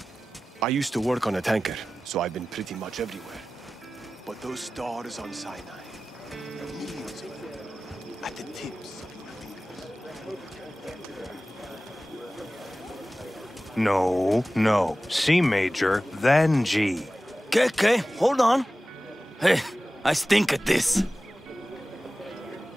I used to work on a tanker, so I've been pretty much everywhere. But those stars on Sinai, millions of them, at the tips of your fingers. No, no. C major, then G. Okay, okay, hold on. Hey, I stink at this.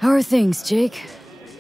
How are things, Jake?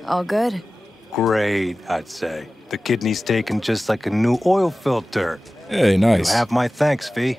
All good? Great, I'd say. The kidney's taken just like a new oil filter. Hey, nice. You have my thanks, V.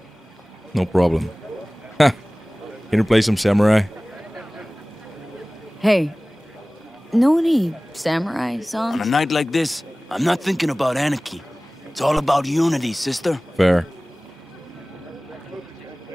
No problem. Ha! Can you play some samurai? Hey, know any samurai songs? On a night like this, I'm not thinking about anarchy. It's all about unity, sister. Fair.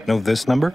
Know this number?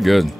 Pretty good.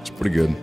It's pretty good.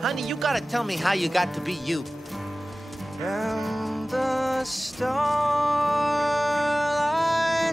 Honey, you gotta tell me how you got to be you. And the starlight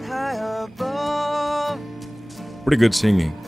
high above Pretty good singing.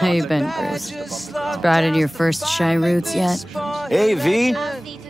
How you been, Bruce? Sprouted your first shy roots yet? Hey, V.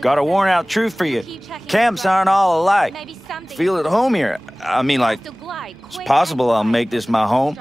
Got a worn out truth for you. Camps aren't all alike. Feel at home here. I mean, like, it's possible I'll make this my home.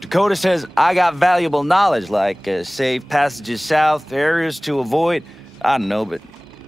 Dakota says I got valuable knowledge, like uh, safe passages south, areas to avoid. I don't know, but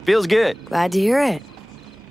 feels good. Glad to hear it.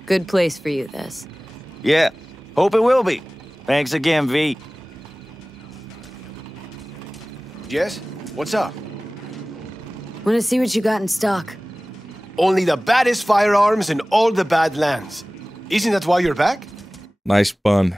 Good place for you, this. Yeah, hope it will be. Thanks again, V. Yes? What's up? Want to see what you got in stock? Only the baddest firearms in all the bad lands. Isn't that why you're back? Nice pun.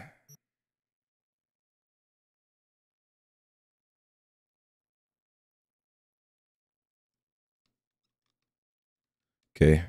Okay.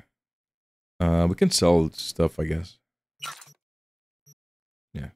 Uh, we can sell stuff, I guess. Yeah.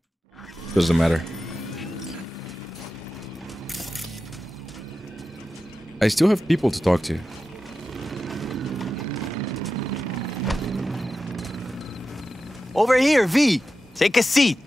Doesn't matter. I still have people to talk to. Over here, V. Take a seat.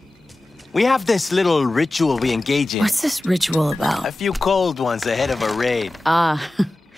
We have this little ritual we engage in. What's this ritual about? A few cold ones ahead of a raid. Ah,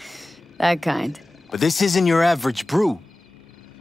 that kind. But this isn't your average brew.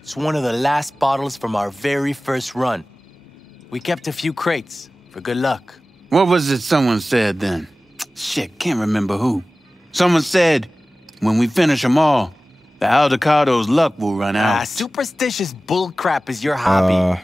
It's one of the last bottles from our very first run. We kept a few crates for good luck. What was it someone said then? Shit, can't remember who. Someone said, when we finish them all, the Aldecaldo's luck will run out. Ah, superstitious bullcrap is your hobby.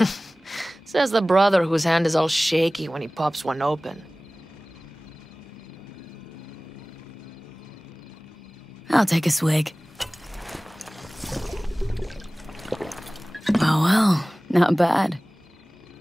Uh, Says the brother whose hand is all shaky when he pops one open. I'll take a swig. Oh well, not bad.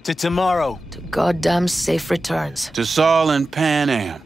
To tomorrow. To goddamn safe returns. To Saul and Panam.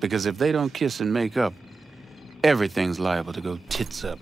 Because if they don't kiss and make up, everything's liable to go tits up.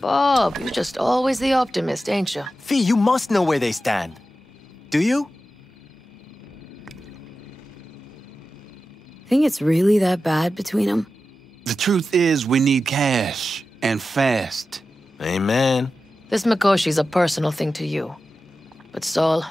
Bob, you're just always the optimist, ain't you? V, you must know where they stand. Do you? Think it's really that bad between them? The truth is, we need cash, and fast. Amen. This Mikoshi's a personal thing to you. But Saul,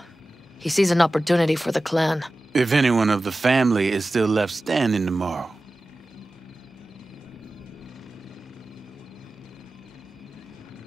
he sees an opportunity for the clan. If anyone of the family is still left standing tomorrow.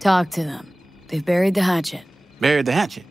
Talk to them. They've buried the hatchet. Buried the hatchet?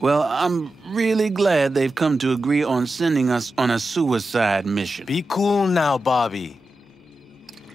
Well, I'm really glad they've come to agree on sending us on a suicide mission. Be cool now, Bobby.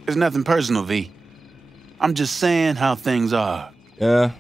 There's nothing personal, V. I'm just saying how things are. Yeah.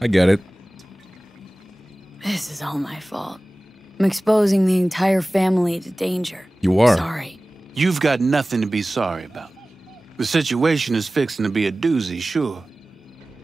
I get it. This is all my fault. I'm exposing the entire family to danger. You are. Sorry. You've got nothing to be sorry about. The situation is fixing to be a doozy, sure.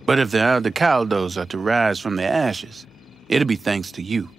But if the Aldecaldos are to rise from their ashes, it'll be thanks to you.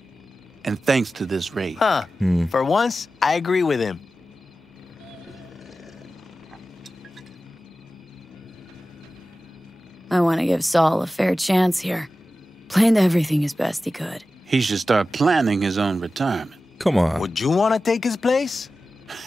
And thanks to this raid. Huh. Hmm. For once, I agree with him. I want to give Saul a fair chance here. Planned everything as best he could. He should start planning his own retirement. Come on. Would you want to take his place?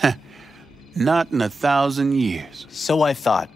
Not in a thousand years. So I thought.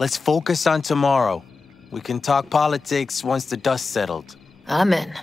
Let's focus on tomorrow. We can talk politics once the dust settled. Amen.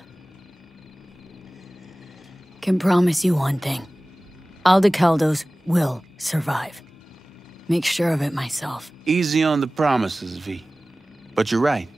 Can promise you one thing. Aldecaldos will survive. Make sure of it myself. Easy on the promises, V. But you're right.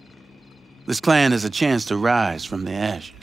This clan has a chance to rise from the ashes.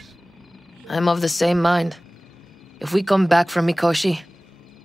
I'm of the same mind. If we come back from Mikoshi,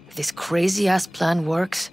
if this crazy ass plan works,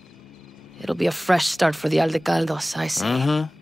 it'll be a fresh start for the Aldecaldos, I say. Mm-hmm.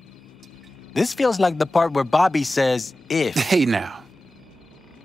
This feels like the part where Bobby says, if. Hey now.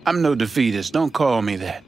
I'm no defeatist. Don't call me that.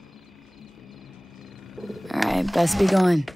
Alright, best be going.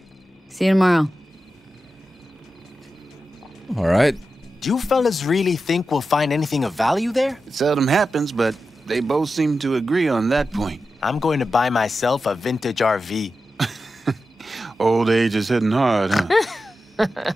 See you tomorrow. Alright. Do you fellas really think we'll find anything of value there? It seldom happens, but they both seem to agree on that point. I'm going to buy myself a vintage RV. Old age is hitting hard, huh?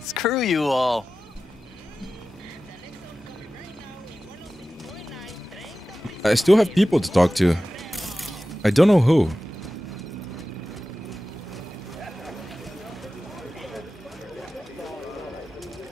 Screw you all. I still have people to talk to. I don't know who.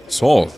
Saul.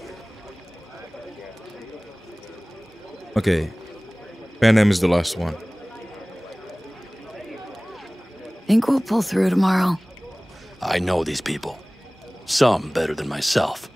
Okay. Panam is the last one. Think we'll pull through tomorrow? I know these people. Some better than myself.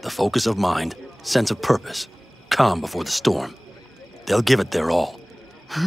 The focus of mind, sense of purpose, calm before the storm. They'll give it their all.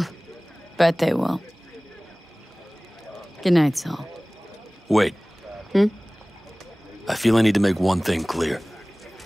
Bet they will. Good night, Saul. Wait. Hmm? I feel I need to make one thing clear.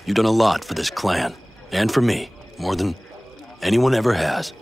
You've done a lot for this clan, and for me, more than anyone ever has.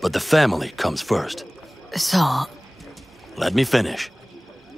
But the family comes first. Saul. Let me finish.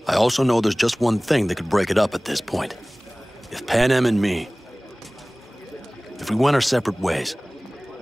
I also know there's just one thing that could break it up at this point. If Panam and me. If we went our separate ways,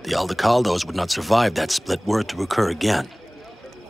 the Aldecaldos would not survive that split were it to occur again.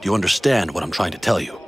Do you understand what I'm trying to tell you?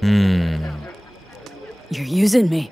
Hmm. You're using me.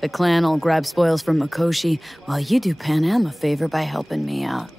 The clan will grab spoils from Mikoshi, while you do Panam a favor by helping me out.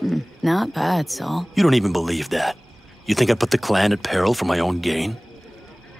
Hmm, not bad, Saul. You don't even believe that. You think I'd put the clan at peril for my own gain?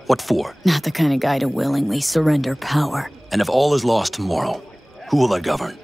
What for? Not the kind of guy to willingly surrender power. And if all is lost tomorrow, who will I govern?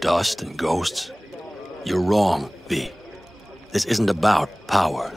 Dust and ghosts? You're wrong, V. This isn't about power.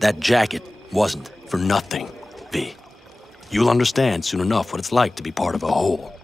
That jacket wasn't for nothing, V. You'll understand soon enough what it's like to be part of a whole.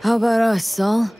How about us, Saul?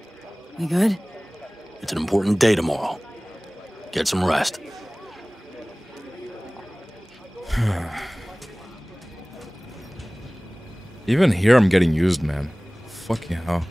We good? It's an important day tomorrow. Get some rest. Even here I'm getting used, man. Fucking hell.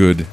Good.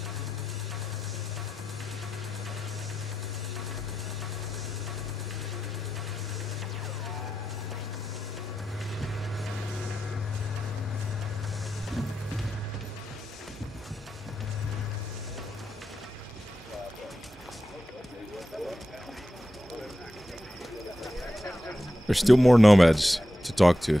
There's still more nomads to talk to.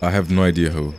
I have no idea who.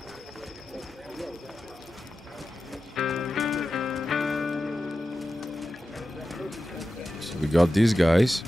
So we got these guys.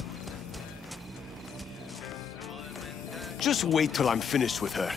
Just wait till I'm finished with her.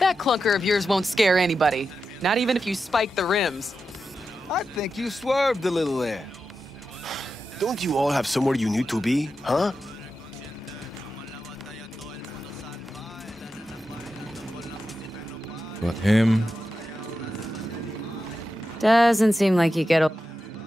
That clunker of yours won't scare anybody. Not even if you spike the rims. I think you swerved a little there. Don't you all have somewhere you need to be, huh? Got him. Doesn't seem like you get a.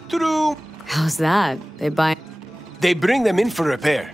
True. How's that? They buy. They bring them in for repair.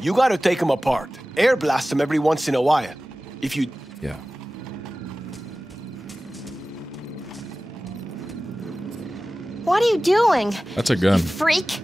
You gotta take them apart. Air blast them every once in a while. If you... Yeah. What are you doing? That's a gun. Freak!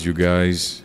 There's you guys.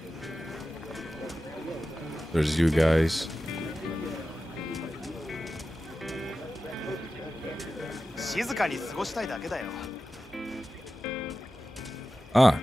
There's you guys. Ah.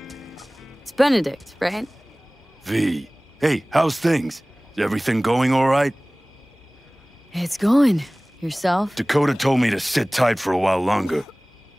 It's Benedict, right? V. Hey, how's things? Is everything going all right? It's going. Yourself? Dakota told me to sit tight for a while longer.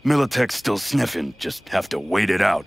Militech's still sniffing, just have to wait it out.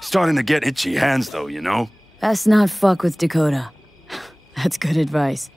Starting to get itchy hands though, you know? Best not fuck with Dakota. That's good advice.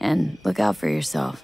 And look out for yourself.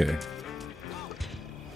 okay.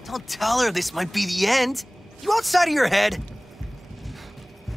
Don't tell her this might be the end. You outside of your head?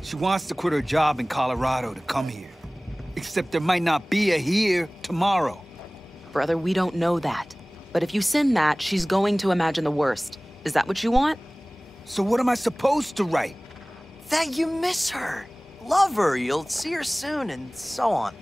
She wants to quit her job in Colorado to come here. Except there might not be a here tomorrow. Brother, we don't know that. But if you send that, she's going to imagine the worst. Is that what you want? So what am I supposed to write? That you miss her. Love her, you'll see her soon, and so on.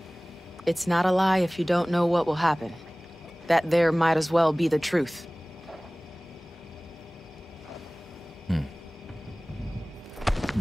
It's not a lie if you don't know what will happen. That there might as well be the truth. Hmm.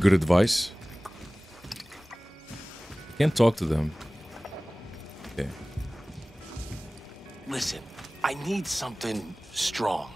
Good advice. I can't talk to them. Okay. Listen, I need something strong.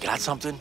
You got something?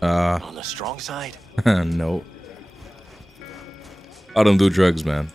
Uh, On the strong side? no. I don't do drugs, man.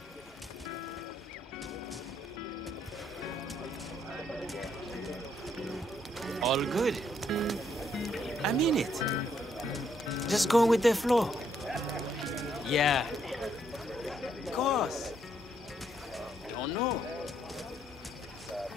All good. I mean it. Just going with the flow. Yeah. Of course. Don't know.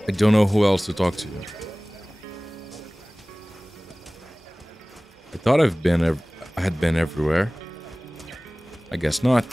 I don't know who else to talk to. I thought I've been I had been everywhere. I guess not.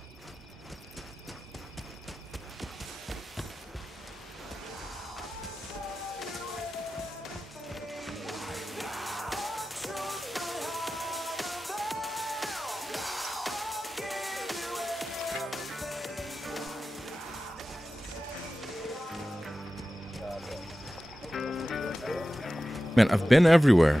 I've been everywhere.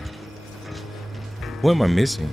Who am I missing?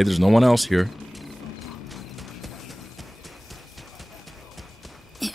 Okay, there's no one else here. Yeah.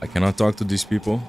I cannot talk to these people.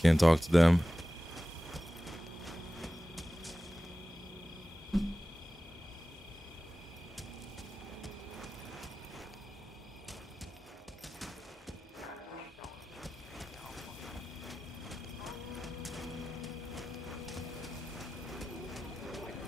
Can't talk to them.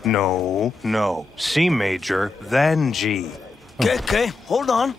No, no. C major, then G. Okay, okay, hold on.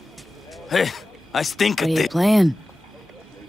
Hey, I stink What at are you this. playing?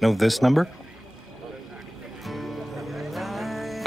Know this number?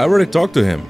I already talked to him.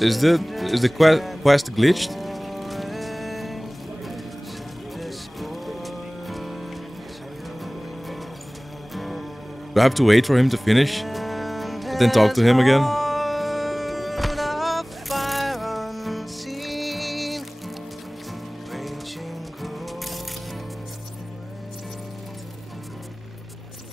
Is the is the que quest glitched? Do I have to wait for him to finish? Then talk to him again?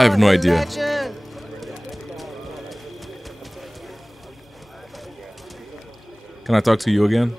I have no idea. Can I talk to you again?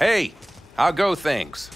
Hey, how go things?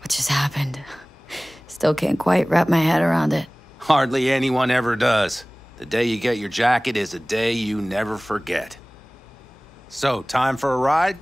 What just happened? Still can't quite wrap my head around it. Hardly anyone ever does. The day you get your jacket is a day you never forget. So, time for a ride?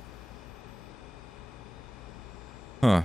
Huh.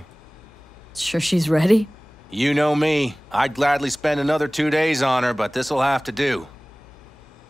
Sure she's ready? You know me. I'd gladly spend another two days on her, but this'll have to do.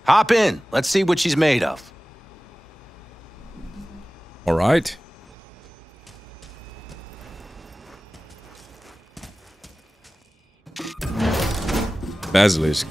Hop in. Let's see what she's made of. Alright. Basilisk.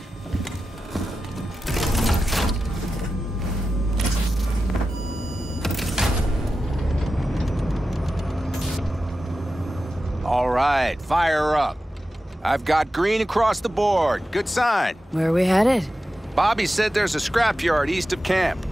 Alright, fire up. I've got green across the board. Good sign. Where are we headed? Bobby said there's a scrapyard east of camp.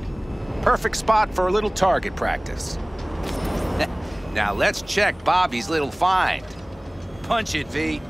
Perfect spot for a little target practice. now let's check Bobby's little find. Punch it, V.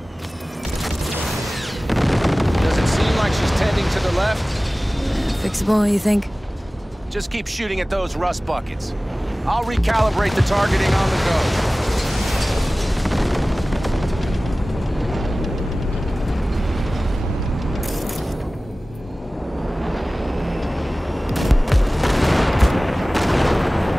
Does it seem like she's tending to the left? Fixable, you think? Just keep shooting at those rust buckets. I'll recalibrate the targeting on the go.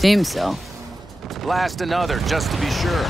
Seems so. Blast another, just to be sure.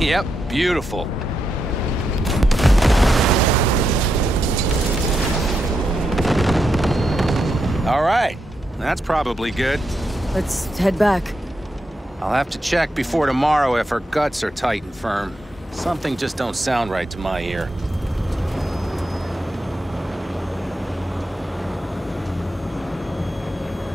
Yep, beautiful. All right, that's probably good. Let's head back. I'll have to check before tomorrow if her guts are tight and firm. Something just don't sound right to my ear.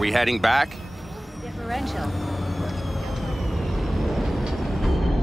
We heading back? Differential.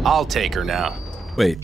I'll take her now. Wait.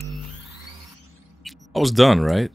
I was done, right?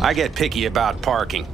I get picky about parking.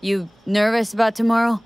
You nervous about tomorrow?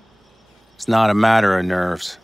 It's not a matter of nerves.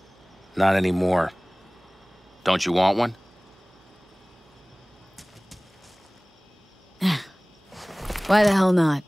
Not anymore. Don't you want one? Why the hell not?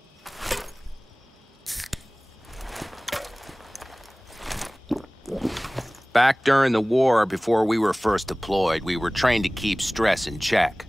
Back during the war, before we were first deployed, we were trained to keep stress in check.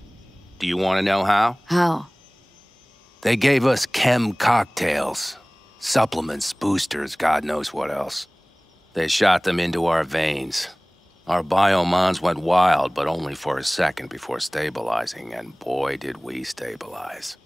Do you want to know how? How? They gave us chem cocktails. Supplements, boosters, God knows what else. They shot them into our veins. Our biomons went wild, but only for a second before stabilizing, and boy did we stabilize.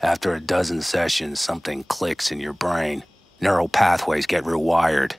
After a dozen sessions, something clicks in your brain. Neural pathways get rewired.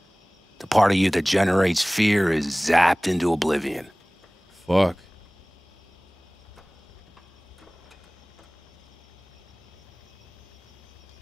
The part of you that generates fear is zapped into oblivion. Fuck.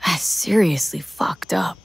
That's seriously fucked up.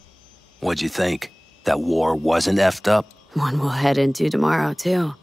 What'd you think? That war wasn't effed up? One we'll head into tomorrow, too.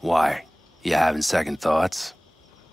Why? You having second thoughts?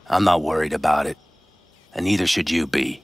I'm not worried about it. And neither should you be.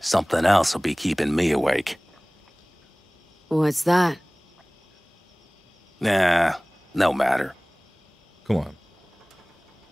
Something else will be keeping me awake. What's that? Nah, no matter. Come on.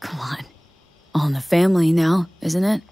Come on. All in the family now, isn't it?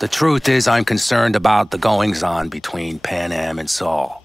The truth is, I'm concerned about the goings on between Panam and Saul.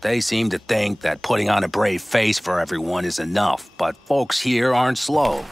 They seem to think that putting on a brave face for everyone is enough, but folks here aren't slow.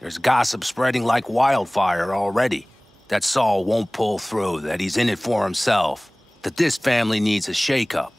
There's gossip spreading like wildfire already. That Saul won't pull through, that he's in it for himself, that this family needs a shakeup.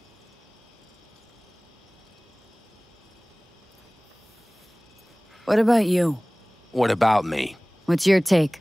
What about you? What about me? What's your take?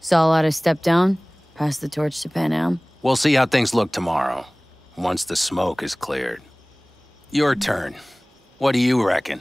Saul ought to step down? Pass the torch to Panam? We'll see how things look tomorrow, once the smoke is cleared. Your turn. What do you reckon?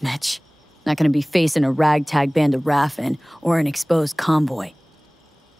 Mitch, not gonna be facing a ragtag band of Raffen or an exposed convoy.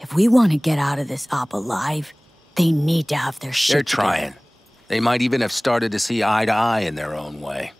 If we want to get out of this op alive, they need to have their shit They're together. trying. They might even have started to see eye to eye in their own way.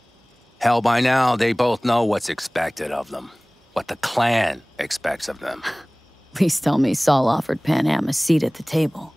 Hell, by now, they both know what's expected of them. What the clan expects of them. Please tell me Saul offered Panam a seat at the table.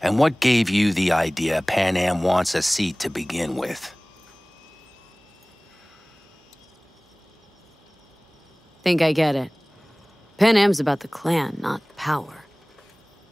And what gave you the idea Panam wants a seat to begin with? Think I get it. Panam's about the clan, not power.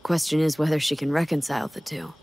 Question is whether she can reconcile the two.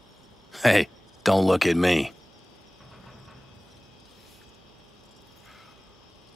Hey, don't look at me.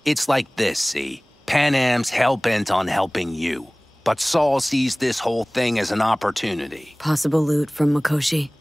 It's like this, see? Panam's hell-bent on helping you. But Saul sees this whole thing as an opportunity. Possible loot from Mikoshi?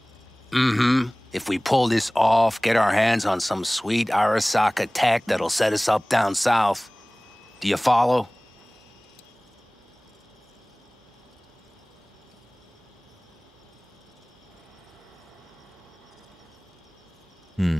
Mm-hmm. If we pull this off, get our hands on some sweet Arasaka tech that'll set us up down south. Do you follow? Hmm.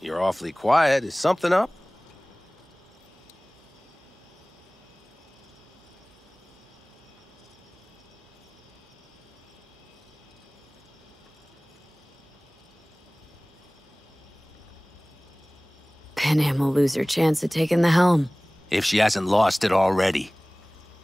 You're awfully quiet. Is something up? Panam will lose her chance at taking the helm. If she hasn't lost it already.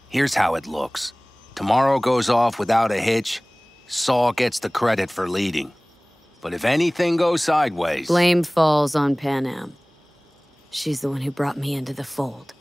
Here's how it looks. Tomorrow goes off without a hitch. Saul gets the credit for leading. But if anything goes sideways... Blame falls on Panam. She's the one who brought me into the fold.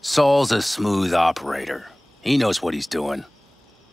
Saul's a smooth operator. He knows what he's doing.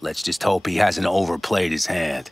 Let's just hope he hasn't overplayed his hand.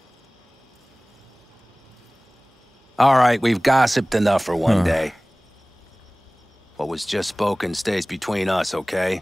All right, we've gossiped enough for one Huh. day. What was just spoken stays between us, okay?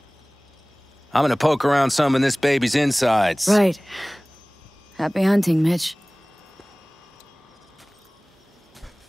I'm gonna poke around some of this baby's insides. Right. Happy hunting, Mitch.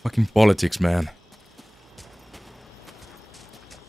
Fucking politics, man.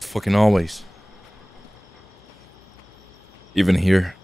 Fucking always. Even here.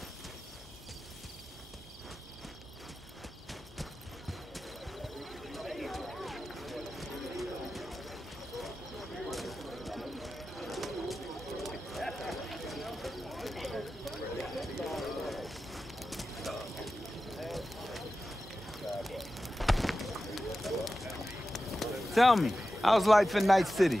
Tell me, how's life in Night City?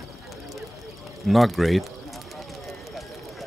Not great.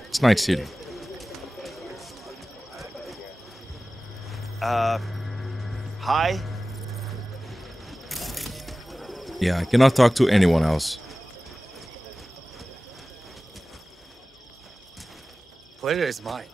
It's Night City. Uh, hi? Yeah, I cannot talk to anyone else. Pleasure is mine.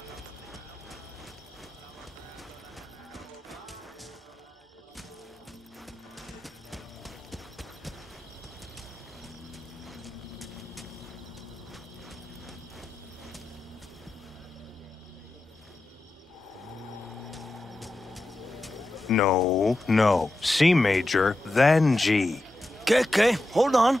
No, no. C major, then G. Okay, okay, hold on.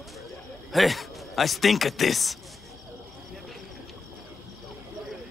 Hey, I stink at this.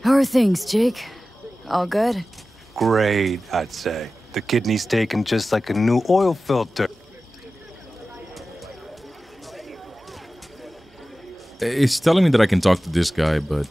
How are things, Jake? All good? Great, I'd say. The kidney's taken just like a new oil filter. It's telling me that I can talk to this guy, but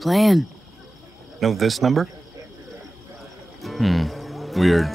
What playing? Know this number? hmm, weird.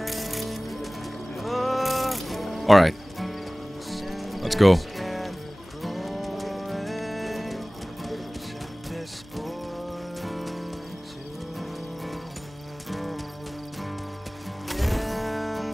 All right, let's go.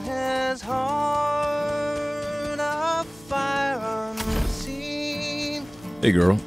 His heart a fire unseen. Hey, girl.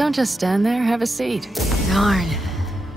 Don't just stand there, have a seat. Darn.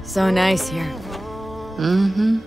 So nice here. Mm-hmm.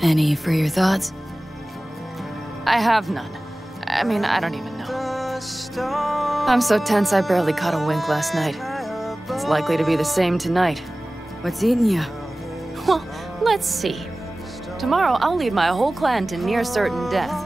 Any for your thoughts? I have none. I mean, I don't even know. I'm so tense I barely caught a wink last night. It's likely to be the same tonight. What's eating you? Well, let's see. Tomorrow I'll lead my whole clan to near certain death.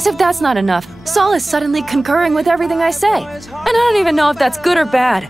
As if that's not enough, Saul is suddenly concurring with everything I say. And I don't even know if that's good or bad.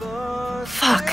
Fuck.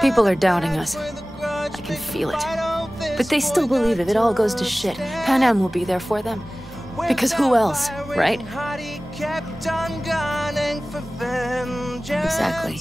People are doubting us. I can feel it. But they still believe if it all goes to shit, Panam will be there for them. Because who else, right? Exactly.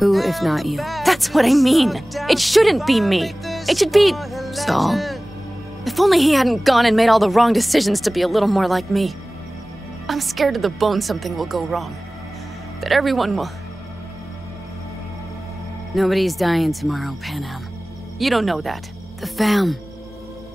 Who, if not you? That's what I mean. It shouldn't be me. It should be. Saul? If only he hadn't gone and made all the wrong decisions to be a little more like me. I'm scared to the bone something will go wrong. That everyone will. Nobody's dying tomorrow, Panam. You don't know that. The fam.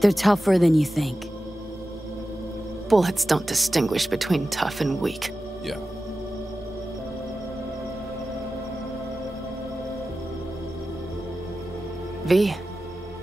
They're tougher than you think. Bullets don't distinguish between tough and weak. Yeah. V.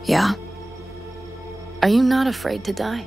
Yeah? Are you not afraid to die?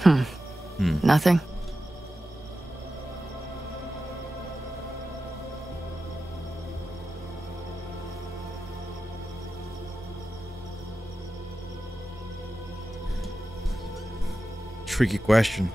Hmm. Hmm. Nothing? Tricky question.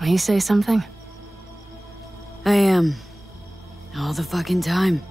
Will you say something? I am. All the fucking time.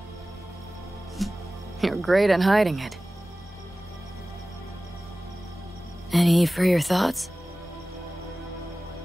You're great at hiding it. Any for your thoughts?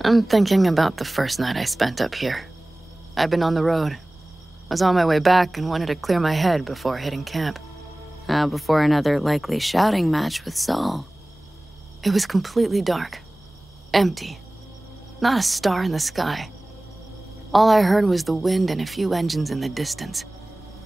I'm thinking about the first night I spent up here. I've been on the road. I was on my way back and wanted to clear my head before hitting camp. Uh, before another likely shouting match with Saul. It was completely dark. Empty. Not a star in the sky. All I heard was the wind and a few engines in the distance.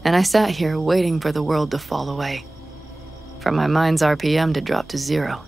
And I sat here waiting for the world to fall away. For my mind's RPM to drop to zero.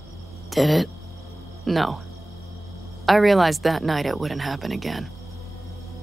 Did it? No. I realized that night it wouldn't happen again.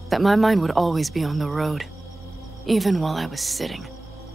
That my mind would always be on the road. Even while I was sitting,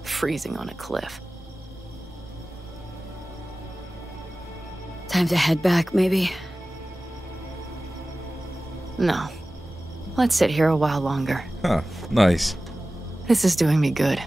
freezing on a cliff. Time to head back, maybe? No. Let's sit here a while longer. Huh. Nice. This is doing me good.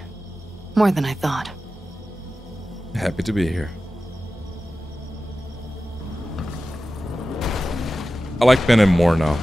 More than I thought. Happy to be here. I like Panam more now.